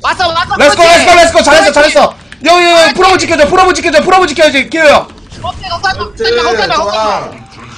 왔어 왔어. let's go 그렇지. let's go let's go 잘했어 그렇지. 잘했어. 여기 여기 probe 지켜줘 probe 지켜줘 probe 지켜야지 기호 형. 오케이 걱정하지 마 걱정하지 마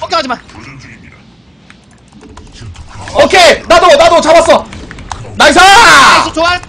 걱정하지 마 걱정하지 마. 오케이 나도 나도 잡았어. nice. nice 좋아.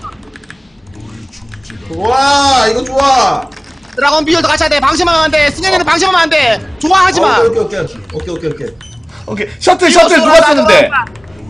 좋아 이거 좋아 dragoon 비율도 같이 해야 돼. 방심하면 안 돼. 승현이는 방심하면 안 돼. 좋아하지 마. 어, 오케이 오케이 오케이 오케이 오케이 오케이 셔틀 셔틀 누가 쓰는데?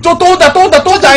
저 또 온다 또 온다 또 온다.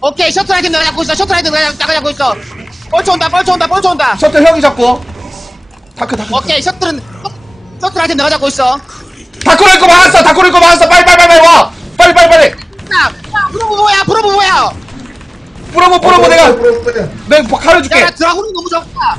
오케이 셔틀 high tem 내가 잡고 있어. 셔틀 내가, 내가 잡고 있어. vulture 온다. vulture 온다. vulture 온다. 셔틀 형이 잡고. dark dark. 오케이 셔틀은 셔틀 high tem 내가 잡고 있어. 다크럴 거 많았어 다크럴 거 많았어 빨리 빨리 빨리 빨리 와. 빨리 빨리 빨리. 야, 야 probe 뭐야? probe 뭐야? probe probe 내가 probe 빼. 내가 가려줄게. 야, 나 dragoon이 너무 작다.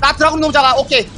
나 dragoon 너무 작아. 오케이.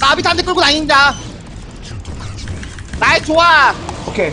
나 아비탄데 끌고 다닌다. 나이 좋아. 오케이.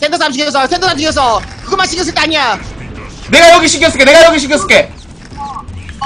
센터 삼 신경써. 센터 삼 신경써. 그것만 신경 쓸게 아니야. 내가 여기 신경 쓸게 내가 여기 신경 쓸게.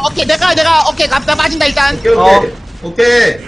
오케이 내가 내가 오케이 갑다 빠진다 일단. 오케이 어. 오케이 오케이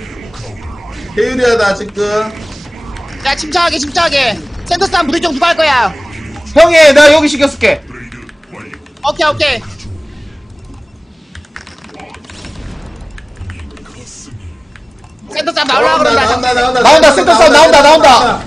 해유리하다 지금 야 침착하게 침착하게. 센터 싸움 무대정 누가 할 거야? 형이 해, 내가 여기 신경 쓸게. 오케이 오케이. 센터 싸움 나온다 그런다. 나온다 나온다 나온다, 센터 싸움 나온다, 나온다.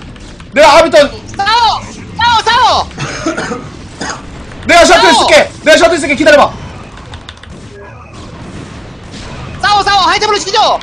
내가 arbiter 싸워 싸워 싸워. 내가 셔틀! 쓸게. 내가 셔틀 쓸게 기다려봐. 싸워 싸워 하이템으로 지져.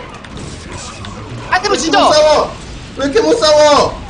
하이템으로. 싸워 왜 이렇게 못 싸워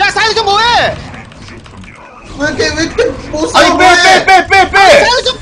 야 사이드 좀 뭐해? 왜 이렇게 왜 이렇게 못 싸워 아니 빼 빼 빼 빼 빼. 사이드 좀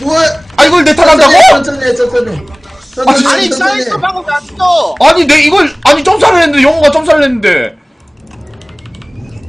뭐해 아 이걸 내 탓한다고? 천천히 해 천천히 천천히 아니 사이드 해. 방금 왜안 쳐? 아니 내 이걸 아니 점사를 했는데 영호가 점사를 했는데.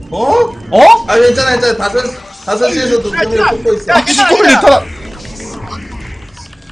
어? 어? 아 괜찮아 괜찮아 다섯 다섯 시에서도 병력 뽑고 있어 야, 이걸 내 탓.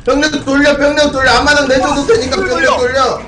병력 돌려 병력 돌려 앞마당 내줘도 되니까 병력 돌려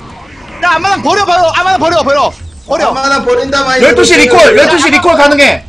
야 앞마당 버려 버려 앞마당 버려 버려 버려. 앞마당 버린다 마이 12시 리콜 12시 리콜 가능해.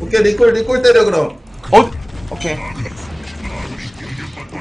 오케이 리콜 리콜 때려 그럼 어? 오케이.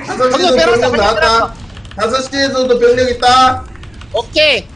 다섯 병력 시에도 빼놨어, 병력 병력 나왔다 다섯 시에서도 병력 있다 오케이.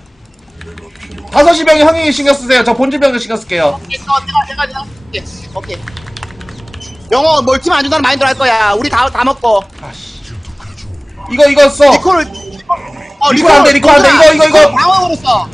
5시 병력 형이 신경 쓰세요. 저 본진 병력 신경 쓸게요. 오케이, 어, 내가 내가 내가 오케이. 오케이. 영호 multi만 안 준다는 mind로 할 거야. 우리 다 다 먹고. 아씨. 이거 이거 써. 리콜을 어 리콜 안 돼, 리콜 안 돼. 이거, 이거, 이거. 방어용으로 써.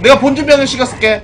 내가 신경 쓸게.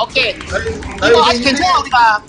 오케이. 나, 나 이거 이제 아직 200, 괜찮아 우리가.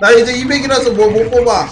나 이제 200이라서 뭐 못 뽑아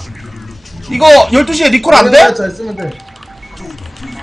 이거 12시에 리콜 안 돼? 잘 쓰면 돼.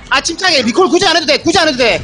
아 침착해 리콜 굳이 안 해도 돼 굳이 안 해도 돼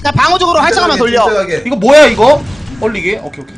그냥 방어적으로 활성화만 돌려. 침착하게. 이거 뭐야 이거? 얼리기? 오케이 오케이.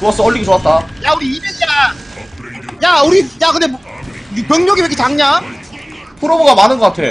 좋았어 얼리기 좋았다. 야 우리 200이야. 야 우리 야 근데 뭐- 이 병력이 왜 이렇게 작냐? 프로브가 많은 것 같아.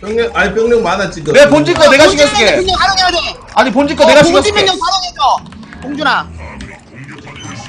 병력 아니 병력 많아 지금. 내 본진 거 내가 신경 쓸게? 병력 활용해야 돼. 아니 본진 거 내가 신경 본진 쓸게. 병력 활용해줘. 봉준아.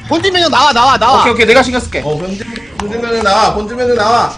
본진 병력 나와 나와 나와. 오케이 오케이. 내가 신경 쓸게. 어 본진 본진 병력 나와. 본진 병력 나와.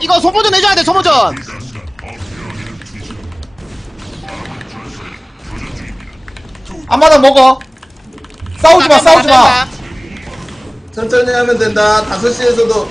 이거 소모전 해줘야 돼 소모전 앞마당 먹어. 싸우지 마 싸우지 마. 천천히 하면 된다. 5시에서도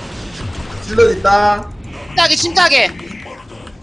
질럿 있다. 심하게 심하게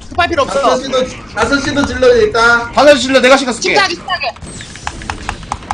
급할 필요 없어. 5시도 5시도 질럿 있다. 반드시 실려 내가 신경 쓸게. 심하게 심하게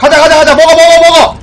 가자 가자 가자. 먹어 먹어 먹어.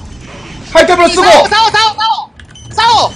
하이템을 쓰고. 싸워 싸워 싸워 싸워. 싸워.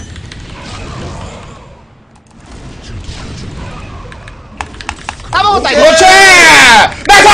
다 먹었다 이거. 그렇지 nice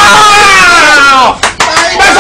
nice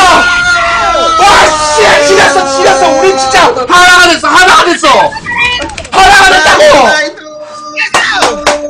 와 씨, 지렸어 진짜 하나가 됐어 하나가 됐어. 하나가 됐다고.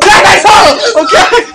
야 nice 오케이.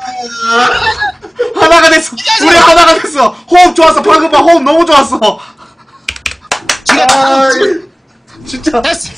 하나가 됐어. 우리 하나가 됐어. 호흡 좋았어. 방금 봐. 호흡 너무 좋았어. 아, 진짜. 됐어.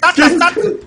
스타트 스타트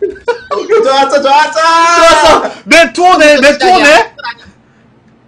좋았어 좋았어. 좋았어. 내 투어네 내 투어네?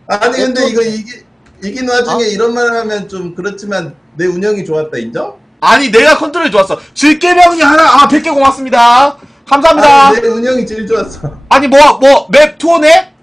아니 근데 이거 이기 이긴 와중에 이런 말 하면 좀 그렇지만 내 운영이 좋았다 인정? 아니 내가 컨트롤이 좋았어 질게명이 하나 아 100개 고맙습니다 감사합니다 아니, 내 운영이 제일 좋았어. 아니 뭐 뭐 맵 투어네?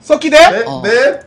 서키대? 네? 어. 네?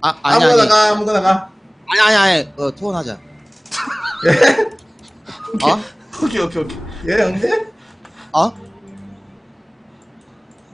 아 아니 아무거나 아니 가 아무거나 가. 아니 아니 아니 어 투혼하자 예? 어? 오케이 오케이 오케이 예 형님? 어?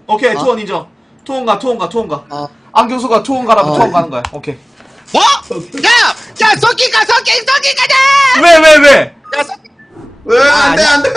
오케이 어? 투혼 인정 투혼 가 투혼 가 투혼 가 어? 안경수가 투혼 가라면 어. 투혼 가는 거야 오케이 뭐? 야! 야 서킷 가 서킷 서킷 가 자! 왜 왜 왜? 야 서킷 왜 아, 안돼. 안돼.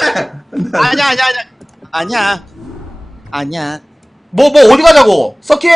아니야 아니야 아니야 아니야 아니야 뭐 뭐 어디 가자고? 서킷?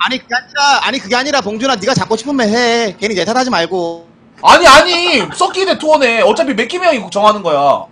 아니 그게 아니라 아니 그게 아니라 봉준아 네가 잡고 싶으면 해 괜히 내 탓하지 말고 아니 아니 서키대 투원해 어차피 맥키명이 정하는 거야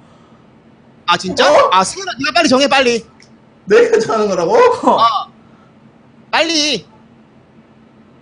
아 진짜? 어? 아 승현아 네가 빨리 정해 빨리 내가 좋아하는 거라고? 어 빨리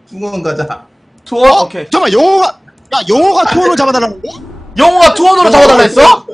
중원 가자. 투원? 어? 오케이 잠깐만 영호가 야 영호가 투혼을 잡아달라는 거? 영호가 투원으로 잡아달라 했어?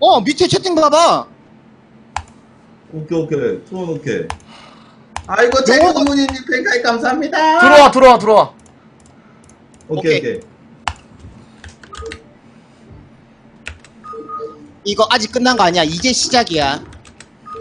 어 밑에 채팅 봐봐 오케이 오케이 투원 오케이. 아이고 재구문님 팬카이 감사합니다. 들어와 들어와 들어와 오케이 오케이. 오케이. 이거 아직 끝난 거 아니야 이제 시작이야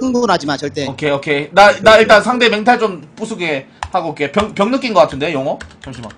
흥분하지 마 절대 오케이 오케이 나 나 일단 상대 멘탈 좀 부수게 하고 올게 병, 병 느낀 거 같은데 영호? 잠시만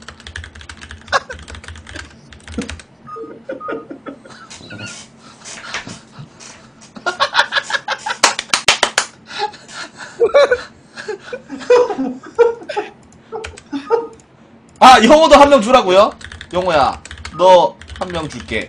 아 영호도 한 명 주라고요? 영호야 너 한 명 줄게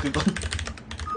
그건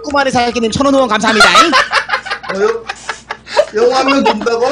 꼬마리 살기님 천원 후원 감사합니다 잉? 어, 영- 한명 준다고?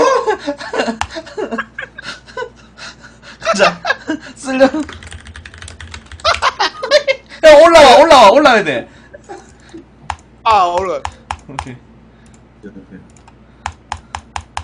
자. 쓸려. 야 올라와 올라와 올라와야 돼. 아 얼른 오케이.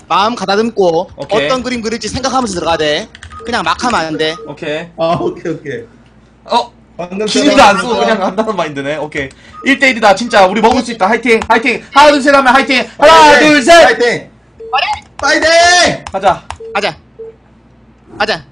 마음 가다듬고 오케이. 어떤 그림 그릴지 생각하면서 들어가야 돼. 그냥 막 하면 안돼. 오케이. 아 오케이 오케이. 어? 방금 기니도 안 쓰고 그냥 간다는 마인드네. 오케이. 1대1이다. 진짜 우리 먹을 수 있다. 화이팅 화이팅. 하나 둘 셋 하면 화이팅. 하나 둘 셋. 파이팅. 빨리 파이팅. 가자. 가자. 가자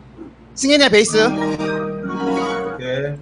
승현이야 베이스. 오케이.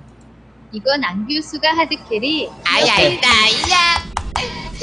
이건 안규수가 하드캐리. 아야 나야.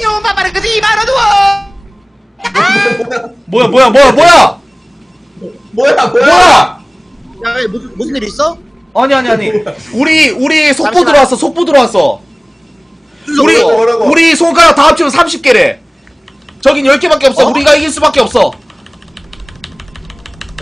용 바바를 그지 말아두어 뭐야 뭐야 뭐야 뭐야! 뭐야 뭐야? 뭐야? 야 왜 무슨 무슨 일 있어? 아니 아니 아니. 우리 우리 속보 잠시만. 들어왔어 속보 들어왔어. 우리 뭐라고? 우리 손가락 다 합치면 30개래. 저긴 10개밖에 없어. 어? 우리가 이길 수밖에 없어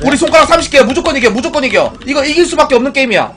우리 손가락 30개야 무조건 이겨 무조건 이겨 이거 이길 수밖에 없는 게임이야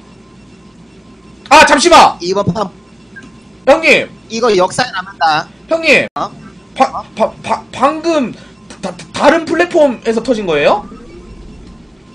아 잠시만 이번 판 형님 이거 역사에 남는다 형님 어? 바, 바, 바, 방금 다, 다른 플랫폼에서 터진 거예요?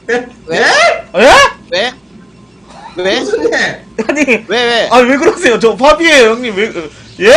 예? 왜? 예? 예? 왜? 왜? 무슨 일? 아니 왜 왜? 아 왜 그러세요 저 바비에요 형님 왜 그- 예?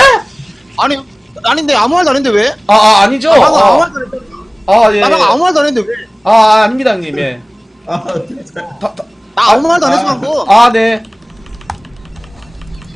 아니 아닌데 아무 말도 안 했는데 왜? 아, 아 아니죠? 방금 아무 아, 말도 안 했는데 아, 예. 나 방금 아무 말도 안 했는데 왜? 아, 아, 아닙니다, 형님. 예. 아 진짜. 다, 다, 나 아무 말도 안 했어 아. 방금 아, 네.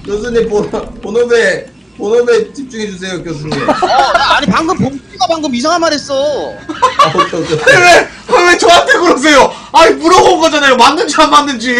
교수님 본- 본업에 본업에 집중해 주세요 교수님. 어, 나 아니 방금 봉지가 방금 이상한 말 했어 아, 오케이 오케이. 아니, 왜, 왜, 왜 저한테 그러세요? 아니, 물어본 거잖아요. 맞는지 안 맞는지.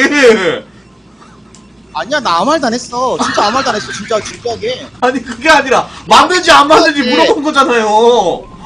아니야 나 아무 말도 안 했어 진짜 아무 말도 안 했어 진짜 진짜게 아니, 그게 아니라, 맞는지 안 맞는지 그거지. 물어본 거잖아요.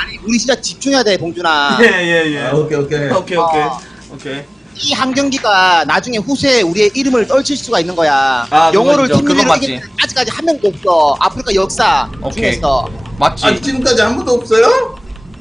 아니 우리 진짜 집중해야 돼 봉준아 예, 예, 예. 아, 오케이 오케이. 오케이, 오케이. 어. 오케이. 이 한 경기가 나중에 후세에 우리의 이름을 떨칠 수가 있는 거야 아, 영어를 인정. 팀 그건 맞지. 이긴 아직까지 한 명도 없어 아프리카 역사 오케이. 중에서 맞지. 아 지금까지 한 번도 없어요?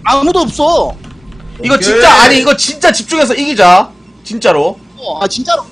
아무도 없어 이거 오케이. 진짜, 아니, 이거 진짜 집중해서 이기자. 진짜로. 어, 아 진짜로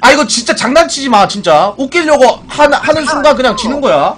아, 이거 진짜 장난치지 마, 진짜. 웃기려고 하, 하는 순간 그냥 지는 거야.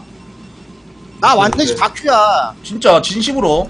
나 완전히. 다큐야 진짜, 진심으로.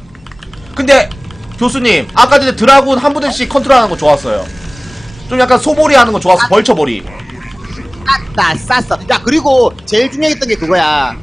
근데, 교수님, 아까 전에 dragoon 한 부대씩 컨트롤 하는 거 좋았어요. 좀 약간 소몰이 하는 거 좋았어, vulture몰이. 쌌다 쌌어 야 그리고 제일 중요했던 게 그거야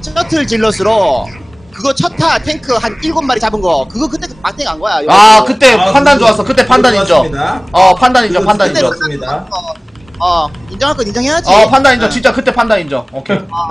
셔틀 zealot으로 그거 첫타 탱크 한 일곱 마리 잡은 거 그거 그때 막대 간 거야 아. 그때 아, 판단 그거- 좋았어. 그때 그거 판단 인정. 좋았습니다. 어, 판단 인정, 그거 판단 그때 인정. 어, 어 인정할 건 인정해야지 어, 판단 인정. 어. 진짜 그때 판단 인정. 오케이. 어.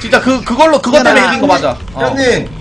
진짜 그, 그걸로, 그것 때문에 이긴 거 맞아. 어. 형님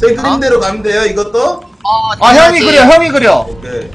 제 그림대로 가면 돼요 이것도? 어, 아, 형이. 그려, 형이 그려. 오케이.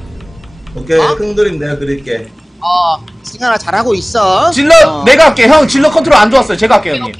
오케이 어? 큰 그림 내가 그릴게. 어 승현아 잘하고 있어 zealot, 어. 내가 할게. 형, zealot 컨트롤 안 좋았어요. 제가 할게요, 형님.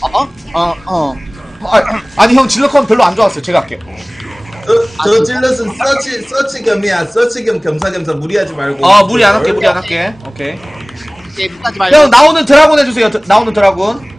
어? 어? 어 아, 아니, 형, zealot 컨 별로 안 좋았어요. 제가 할게요. 저, 저 zealot은 서치 서치 겸이야. 서치 겸 겸사겸사 무리하지 말고. 어, 무리 안 할게, 무리 안 할게. 오케이. 이제 끝까지 말고 형, 나오는 dragoon 해주세요. 드- 나오는 dragoon.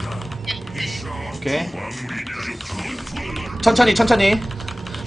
오케이. 천천히, 천천히.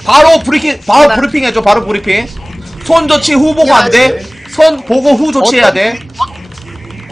바로 브리핑, 바로 브리핑 해줘. 바로 브리핑. 선 조치 후 보고 안 돼. 선 보고 후 조치해야 돼.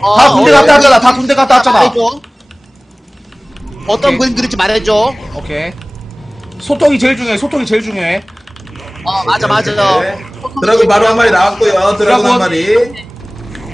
어, 다 군대 어, 갔다 어, 왔잖아. 다 군대 갔다 왔잖아. 말해줘. 어떤 오케이. 그림 그릴지 말해줘 오케이. 소통이 제일 중요해. 소통이 제일 중요해. 어 맞아 맞아 오케이. dragoon 바로 한 마리 나왔고요. dragoon dragoon. 한 마리.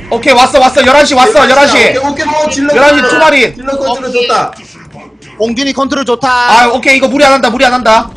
오케이, 왔어, 왔어. 11시 왔어, 오케이 11시. 오케이 뭐 zealot. 11시 두 마리. zealot 컨트롤 오케이. 좋다. 봉준이 컨트롤 좋다 아, 오케이. 이거 무리 안 한다, 무리 안 한다.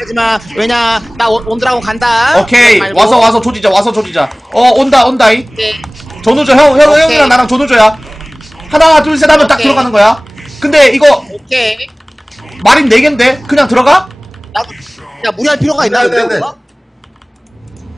하지마 왜냐 나 온- 온드라고 간다 오케이. 말고. 와서, 와서 조지자, 와서 조지자. 어, 온다, 온다이. 오케이. 전우조 형, 형, 오케이. 형이랑 나랑 전우조야. 하나, 둘, 셋 하면 딱 오케이. 들어가는 거야. 근데 이거 오케이 marine 4개인데? 그냥 들어가? 나도 야 무리할 필요가 있나 네, 네, 네. 이거?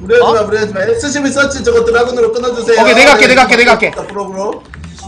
무리하지 마 어? 무리하지 마. SCV search 저거 dragoon으로 끊어주세요. 오케이, 내가 할게, 내가 할게, 내가 할게.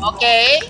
오케이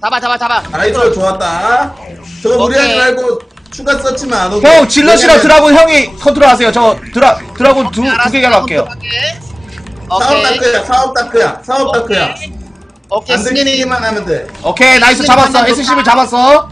잡아 잡아 잡아 아이돌 좋았다. 저거 무리하지. 말고 추가 search만 안 오게. 형, zealot이랑 dragoon 형이 컨트롤 하세요. 저 드라, dragoon 두, 두 개가 할게요. 사업 오케이 dark야. 사업 dark야. 사업 dark야. 오케이 안 승현이 들키기만 하면 돼. 오케이, nice 잡았어. SCV. 잡았어.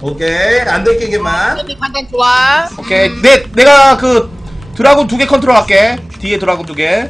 오케이. 안 들키기만. 판단 좋아 오케이. 내, 내가 그 dragoon 두 개 컨트롤 할게. 뒤에 dragoon 두 개.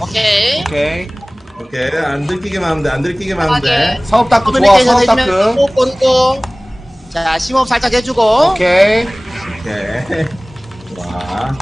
오케이 오케이. 오케이. 안 들키기만 하면 돼. 안 들키기만 하면 돼. 사업 dark 좋아, 사업 dark. 꼭 끊고 자 심호흡 살짝 해주고 오케이. 오케이. 좋아.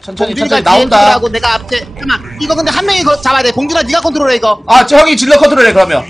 천천히, 봉준이가 천천히 나온다. 들어가고 내가 앞에 잠깐만 이거 근데 한 명이 이거 잡아야 돼 봉준아 네가 컨트롤해 이거 아, 저 형이 질럿 컨트롤해, 그러면.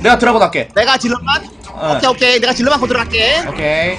내가 드라군 할게. 내가 질럿만 어. 오케이 오케이 내가 질럿만 컨트롤할게 오케이.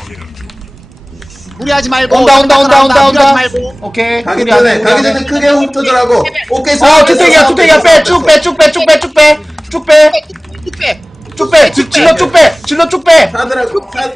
무리하지 말고 온다, 온다, 온다, 온다, 무리하지 온다. 말고 오케이. 가기 전에 가기. 전에 크게 훅 조절하고. 오케이. 어, 투탱이야, 투탱이야, 사업 빼, 쭉 빼, 쭉 빼, 쭉 빼, 쭉 빼, 쭉 빼, 쭉빼 쭉 빼, 질- 질럿 쭉 빼, 질럿 쭉 빼. 사드라 사-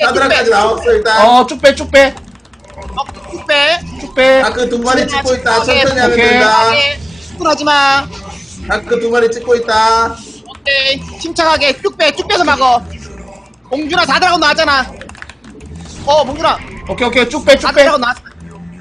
사드라까지 나왔어 일단. 어, 쭉 빼, 쭉 빼, 쭉빼 쭉 빼. 다크 두 마리 찍고 있다. 천천히 하면 오케이. 된다. 하지 마 다크 두 마리 찍고 있다. 오케이 침착하게 쭉 빼 쭉 빼서 막어 봉준아 4드라고 나왔잖아 어 봉준아 오케이, 오케이, 쭉 빼, 쭉 빼. 4드라고 나왔어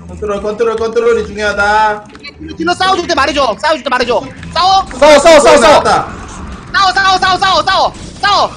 컨트롤 컨트롤 컨트롤이 중요하다. 질럿 싸워줄 때 말해줘 싸워줄 때 말해줘 싸워 싸워, 싸워, 싸워, 싸워. 나왔다. 싸워 싸워 싸워 싸워 싸워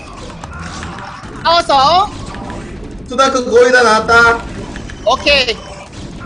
싸워 싸웠어 투다크 거의 다 나왔다. 오케이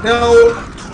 그냥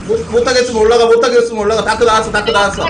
못, 못하겠으면 올라가 못하겠으면 올라가 다크 나왔어 다크 나왔어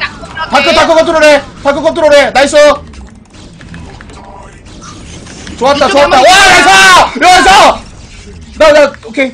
다크, 다크 컨트롤해. 다크 컨트롤해. nice. 좋았다, 좋았다. 와, nice! nice! 나, 나, 오케이.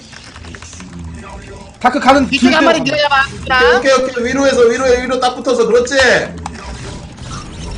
다크 가는 뒤쪽에 한 마리 때- 밀어야봐 봉준아 오케이 오케이 위로에서 위로에 위로 딱 붙어서. 그렇지?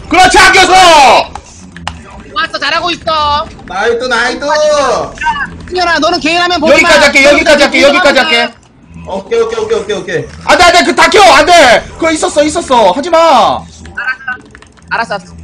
그렇지 안겨서! 왔어 잘하고 있어. 나이도 나이도. 승현아 너는 개인하면 보지 여기까지 마. 할게 여기까지 할게 여기까지 할게. 오케이 오케이 오케이 오케이 오케이. 안 돼 안 돼 그 다켜 안돼. 그거 있었어 있었어. 하지 마. 알았어 알았어.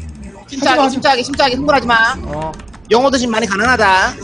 침착하게 하지 마. 침착하게 침착하게. 흥분하지 마. 어. 영어도 지금 많이 가능하다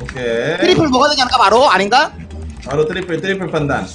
오케이. 트리플 먹어야 되지 않을까? 바로? 아닌가? 바로 트리플 트리플 판단.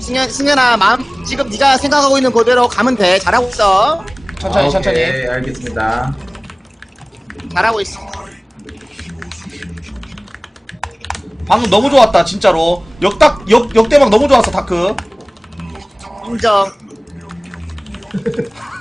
승현, 승현아 마음 지금 네가 생각하고 있는 그대로 가면 돼. 잘하고 있어. 천천히 천천히 오케이, 알겠습니다. 잘하고 있어. 방금 너무 좋았다 진짜로. 역딱 역 역대박 너무 좋았어 다크. 인정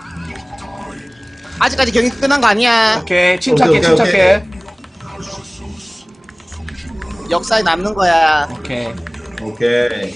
아직까지 경기 끝난 거 아니야. 오케이 침착해 오케이, 오케이, 침착해. 역사에 남는 거야. 오케이. 오케이.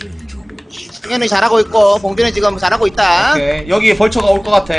승현이 잘하고 있고 봉준이 지금 잘하고 있다. 오케이. 여기 벌처가 올 것 같아.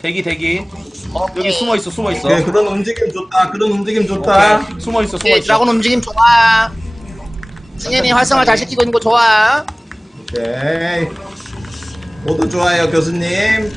대기 대기. 오케이. 여기 숨어 있어 숨어 있어. 오케이 그런 움직임 좋다. 그런 움직임 좋다. 오케이. 숨어 있어 숨어 오케이, 있어. 드라곤 움직임 좋아. 승현이 활성화 잘 시키고 있는 거 좋아. 오케이. 모두 좋아요 교수님.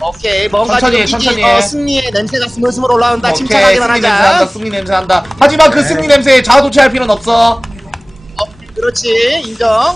오케이 뭔가 천천히 해, 이기- 천천히 해. 어, 승리의 냄새가 스물스물 올라온다. 오케이 침착하게만 승리 냄새 난다 하자 승리 냄새 난다. 하지만 그 네. 승리 냄새에 자아도취할 필요는 없어. 어, 그렇지 인정.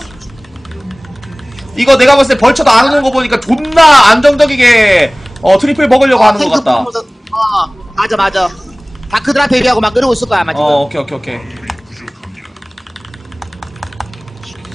이거 내가 봤을 때 벌쳐도 안 오는 거 보니까 존나 안정적이게 어 트리플 먹으려고 하는 것 탱크 같다. 어 맞아 맞아. 다크드라 대비하고 막 그러고 있을 거야 아마 지금. 어 오케이 오케이 오케이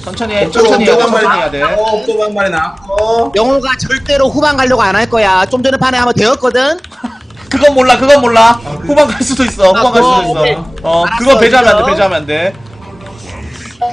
천천히 해 천천히 해 옵저버 한 마리 천천히 해야 돼. 옵저버 한 마리 나왔고. 영호가 절대로 후반 가려고 안 할 거야. 좀 전에 판에 한번 되었거든. 그건 몰라 그건 몰라. 아, 그- 후반 갈 수도 있어 후반 갈 수도 오케이. 있어. 어 알았어, 그거 배제하면 안돼 인정. 배제하면 안돼.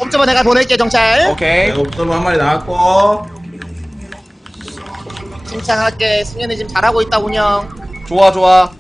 꼼짝마 내가 보낼게 정찰. 오케이. 네, 옥저버 한 마리 나왔고. 침착하게 승현이 지금 잘하고 있다 운영. 좋아 좋아.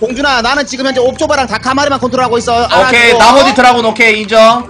봉준아 나는 지금 현재 옵저버랑 다크 한 마리만 컨트롤하고 있어. 오케이 알았어? 나머지 드라곤 오케이 인정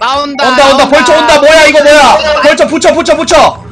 나온다 온다 온다. 벌쳐 온다. 뭐야 이거 뭐야? 벌쳐 붙여 붙여 붙여.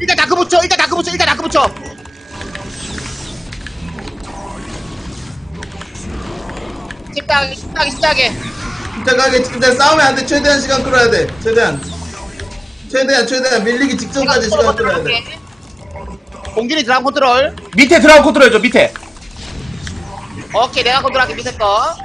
일단 다크 붙여 일단 다크 붙여 일단 다크 붙여. 침착하게 침착하게. 침착하게 침착하게 침착 싸우면 안 돼. 최대한 시간 끌어야 돼. 최대한. 최대한 최대한. 밀리기 직전까지 시간 끌어야 돼. 봉준이 드라곤 컨트롤. 밑에 드라곤 컨트롤 해줘 밑에. 오케이 내가 컨트롤할게. 밑에 거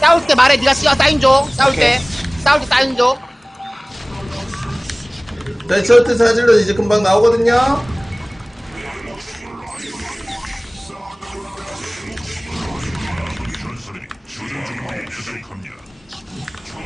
싸울 때 말해 네가 시간 사인 줘. 싸울 오케이. 때 싸울 때 사인 줘. 네, 셔틀 사질럿 이제 금방 나오거든요.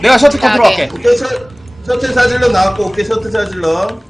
내가 셔틀 컨트롤 할게. 오케이 셔, 셔틀 사질로 나왔고 오케이 셔틀 사질로.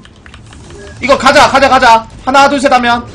이거 가자 가자 가자. 하나 둘 셋 하면.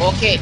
오케이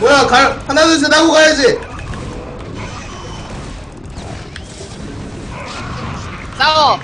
뭐야 가 하나 둘셋 하고 가야지. 싸워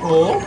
어?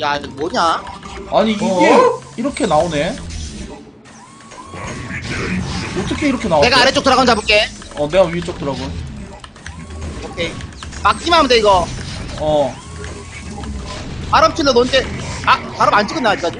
야 이거 뭐냐 아니 이게 어? 이렇게 나오네 어떻게 이렇게 나왔어? 내가 아래쪽 드라곤 잡을게 어 내가 위쪽 드라곤 오케이 막기만 하면 돼 이거 어 바람 킬러 넌데 아 바람 안 찍었나 아직까지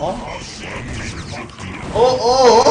어? 어? 어?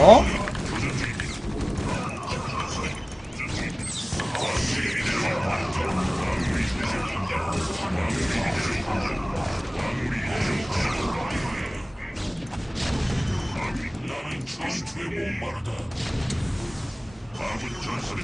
어? 어?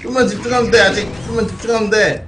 좀만 집중하면 돼 아직 좀만 집중하면 돼.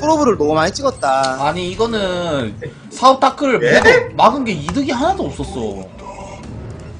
프로브를 너무 많이 찍었다 아니 이거는 사업 다크를 예? 막은 게 이득이 하나도 없었어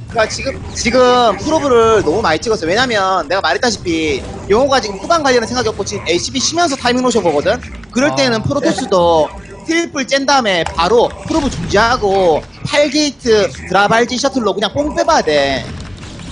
그러니까 지금 지금 프로브를 너무 많이 찍었어 왜냐면 내가 말했다시피 영호가 지금 후반 관리하는 생각이 없고 지금 LCB 쉬면서 타이밍 노션 거거든 그럴 아. 때는 프로토스도 트리플 짠 다음에 바로 프로브 중지하고 8게이트 드라발지 셔틀로 그냥 뽕 빼봐야 돼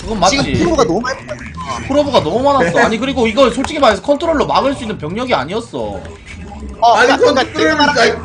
그건 맞지. 지금 프로가 너무 많이 프로브가 너무 많았어. 아니 그리고 이거 솔직히 말해서 컨트롤로 막을 수 있는 병력이 아니었어. 어, 아니 그러니까, 그건 내가 말하는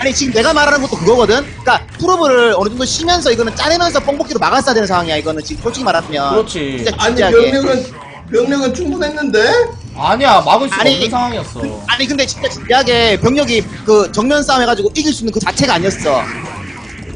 아니 지금 내가 말하는 것도 그거거든. 그러니까 프로브를 어느 정도 쉬면서 이거는 짜내면서 병력으로 막았어야 되는 상황이야. 이거는 지금 솔직히 말하면. 그렇지. 진짜 아니 진지하게. 병력은 병력은 충분했는데 아니야 막을 수가 아니, 없는 상황이었어. 아니 근데 진짜 진지하게 병력이 그 정면 싸움 해가지고 이길 수 있는 그 자체가 아니었어.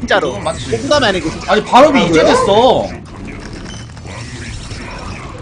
진짜로. 그건 맞지. 공감이 아니고 아니 발업이 아, 이제 그래요? 됐어.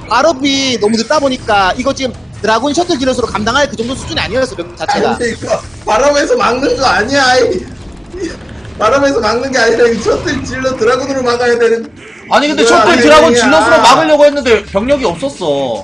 발업이 너무 늦다 보니까 이거 지금 드라군 셔틀 기너스로 감당할 그 정도 수준이 아니었어 병력 자체가. 아니 이거 바람에서 막는 거 아니야 아이. 바람에서 막는 게 아니라 이 셔틀 질러 드라군으로 막아야 되는 아니 근데 셔틀 아니, 드라곤 아니야. 질럿으로 막으려고 했는데 병력이 없었어.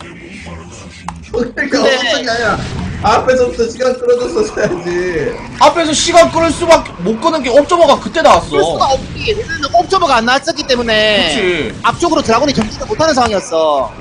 그러니까 근데- 어떤 게 아니야 앞에서부터 시간 끌어줬었어야지 앞에서 시간 끌을 수밖에 못 끄는 게 옵저버가 그때 그럴 수가 나왔어. 없지. 얘네는 옵저버가 안 나왔었기 때문에 그치. 앞쪽으로 드라군이 전진을 못하는 상황이었어.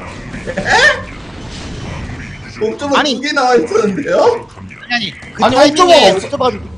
옥점은 아니. 두개 나와 있었는데요? 아니 아니 그 아니, 타이밍에 옵저버가 없어. 옵저버가 좀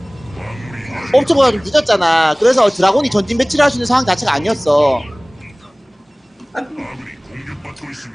옵저버가 좀 늦었잖아. 그래서 드라곤이 전진 배치를 할 수 있는 상황 자체가 아니었어.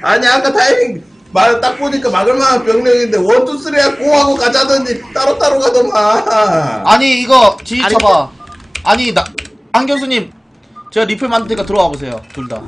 아니 아까 타이밍 말 딱 보니까 막을만한 병력인데 one two three야 go하고 가자더니 따로따로 가더만 아니 이거 지휘 아니, 쳐봐. 아니 나, 안 교수님 제가 리플 만들 테니까 들어와 보세요. 둘 다.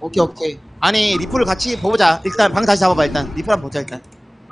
오케이 오케이. 아니 리플을 같이 보자. 일단 방 다시 잡아봐 일단. 리플 한번 보자 일단.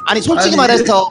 아니 솔직히 아니, 말해서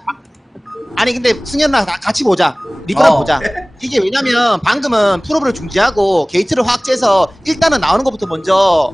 아니 근데 승현아 다 같이 보자. 리플 어. 한번 보자. 이게 왜냐면 방금은 프로브를 중지하고 게이트를 확제해서 일단은 나오는 것부터 먼저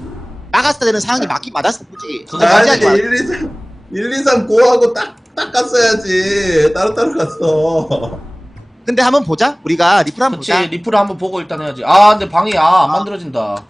막았어야 되는 상황이 맞긴 맞았어 솔직히. 그거 맞지, 아니 마. 1, 2, 3 1, 2, 3 go하고 딱, 딱 갔어야지 따로따로 갔어 근데 한번 보자. 우리가 리플 한번 그치 보자. 리플을 한번 보고 일단 해야지. 아 근데 방이 아 안 만들어진다.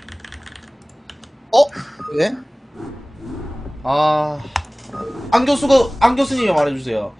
어? 왜? 아. 안 교수가 안 교수님이 말해주세요.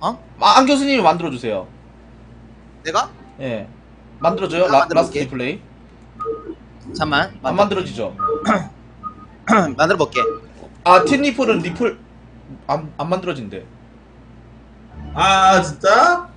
어? 아, 안 교수님이 만들어주세요. 내가? 예. 만들어줘요? 라, 만들어볼게. last replay? 잠만. 안 만들어지죠? 만들어 볼게. 아, 팀 리플은 리플 안, 안 만들어진대. 아 진짜?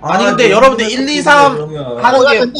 아니, 아, 근데 이거 여러분들 무슨 1, 2, 소리야, 3 그러면. 하는 어, 야, 게-.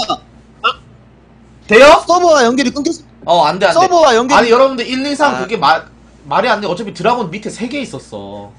돼요? 서버와 연결이 끊겼어. 어, 안 돼, 안 돼. 서버와 연결이 아니, 여러분들 1, 2, 3 아. 그게 말, 말이 안 돼. 어차피 드라곤 밑에 3개 있었어.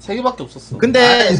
3개밖에 없었어. 근데 아니,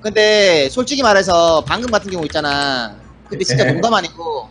근데 솔직히 말해서 방금 같은 경우 있잖아. 근데 진짜 네. 농담 아니고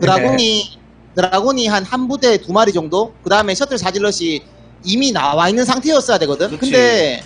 드라곤이 드라곤이 한 한 부대 두 마리 정도. 그 다음에 셔틀 사질럿이 이미 나와 있는 상태였어야 되거든. 그치. 근데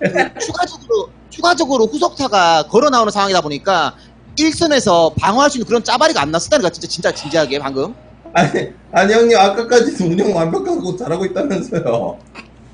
그 추가적으로 추가적으로 후속타가 걸어 나오는 상황이다 보니까 1선에서 방어할 수 있는 그런 짜바리가 안 났었다니까 진짜 진짜 진지하게 방금. 아니, 아니 형님 아까까지 운영 완벽하고 잘하고 있다면서요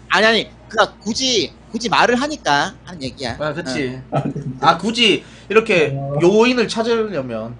아니 아니 그니까 굳이 굳이 말을 하니까 하는 얘기야. 아, 그치. 어. 아, 굳이 이렇게 어. 요인을 찾으려면.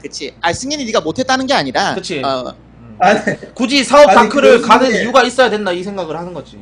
그치. 아 승현이 네가 못했다는 게 아니라. 그치. 어, 아니 굳이 사업 아니, 다크를 그 가는 이유가 있어야 된다 이 생각을 하는 거지.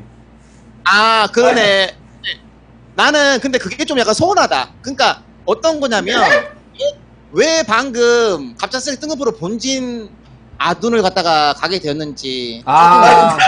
아, 그러네. 나는 근데 그게 좀 약간 서운하다. 그러니까 어떤 거냐면 왜 방금 갑작스레 뜬금포로 본진 아둔을 갖다가 가게 되었는지. 아,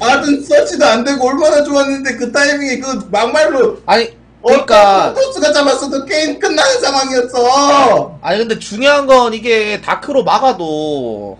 아든 서치도 안 되고 얼마나 좋았는데 그 타이밍에 그 막말로 아니 그러니까 포스가 잡았어도 게임 끝나는 상황이었어 아니 근데 중요한 건 이게 다크로 막아도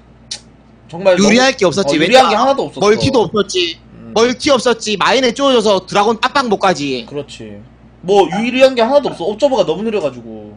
정말 유리할 너무- 게 없었지. 어, 왜냐? 유리한 게 하나도 없었어. 멀티도 없었지. 음, 멀티 없었지. 마인에 쪼여져서 드라곤 압박 못 가지. 그렇지. 뭐 유리한 게 하나도 없어. 옵저버가 너무 느려가지고.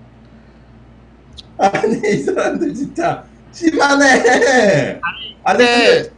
아니 이 사람들 진짜 심하네 아니 근데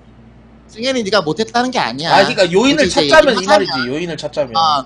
승현이 네가 못했다는 게 아니야. 아 그러니까 요인을 찾자면 이. 말이지. 요인을 찾자면. 아,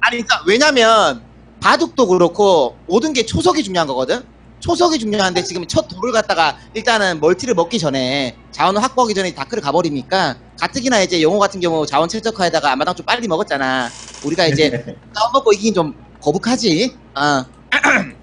아니 그러니까 왜냐면 바둑도 그렇고 모든 게 초석이 중요한 거거든. 초석이 중요한데 지금 첫 돌을 갖다가 일단은 멀티를 먹기 전에 자원을 확보하기 전에 다크를 가버리니까 가뜩이나 이제 영호 같은 경우 자원 최적화에다가 앞마당 좀 빨리 먹었잖아. 우리가 이제 싸움 먹고 이기긴 좀 거북하지. 어, 그건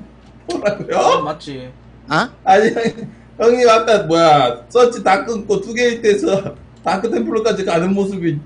뭐라고요? 맞지. 어? 아니 형- 형님 아까 뭐야 서치 다 끊고 투 게이트에서 다크 템플러까지 가는 모습이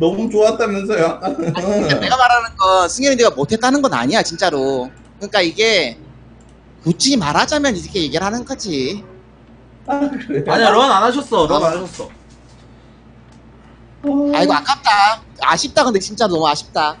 너무 좋았다면서요 아까는 그러니까 내가 말하는 건 승현이 네가 못했다는 건 아니야 진짜로. 그러니까 이게 굳이 말하자면 이렇게 얘기를 하는 거지. 아 그래 아니야 런 안 하셨어. 런 아. 안 하셨어. 아이고 아깝다. 아쉽다 근데 진짜 너무 아쉽다.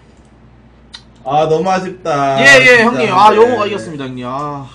아 너무 아쉽다 예예 진짜. 형님. 아 네. 영호가 이겼습니다 형님. 아.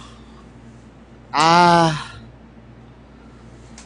아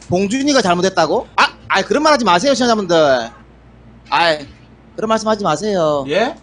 봉준이가 잘못했다고? 아, 아 그런 말 하지 마세요 시청자분들. 아 그런 말씀하지 마세요. 예?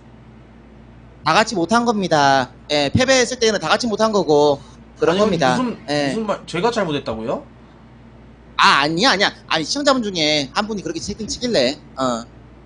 다 같이 못한 겁니다. 예, 패배했을 때는 다 같이 못한 거고 그런 아니, 겁니다. 무슨 예. 무슨 말 제가 잘못했다고요? 아 아니야 아니야 아니 시청자분 중에 한 분이 그렇게 채팅 치길래 어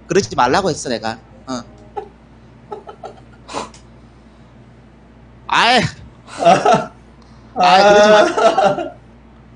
그러지 말라고 했어 내가 어 아이 아이 그러지 마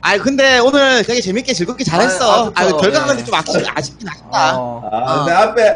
아이 근데 오늘 되게 재밌게 즐겁게 아, 아, 잘했어 그쵸. 아, 결과가 근데 네. 좀 아쉽, 아쉽긴 아쉽다 어. 아, 근데 앞에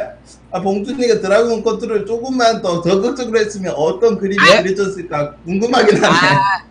아, 봉준이가 dragoon 컨트롤 조금만 더 적극적으로 했으면 어떤 그림이 그려졌을까 궁금하긴 하네. 아,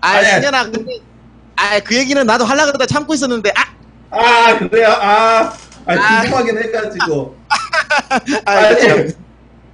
아, 아니. 승현아, 근데, 아, 그 얘기는 나도 하려고 그러다 참고 있었는데, 아, 아, 그래요? 아, 아 아. 궁금하긴 해가지고. 아, 아니, 그쵸.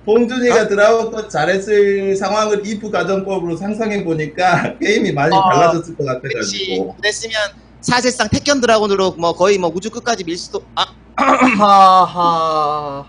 봉준이가 dragoon 컨 잘했을 상황을 if 가정법으로 상상해 보니까 게임이 많이 어, 달라졌을 것. 같아가지고. 그랬으면 사실상 태견 dragoon으로 뭐 거의 뭐 우주 끝까지 밀 수도, 아, 하하.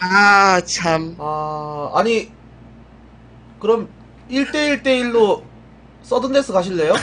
아, 참. 아, 아니 그럼 1대1 대1로 서든데스 가실래요?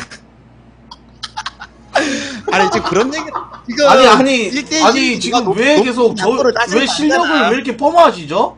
아니, 지금 그런 얘기, 지금. 아니 아니 일대일 아니 지금 누가 왜 높- 계속 저왜거 실력을. 왜 이렇게 펌하시죠?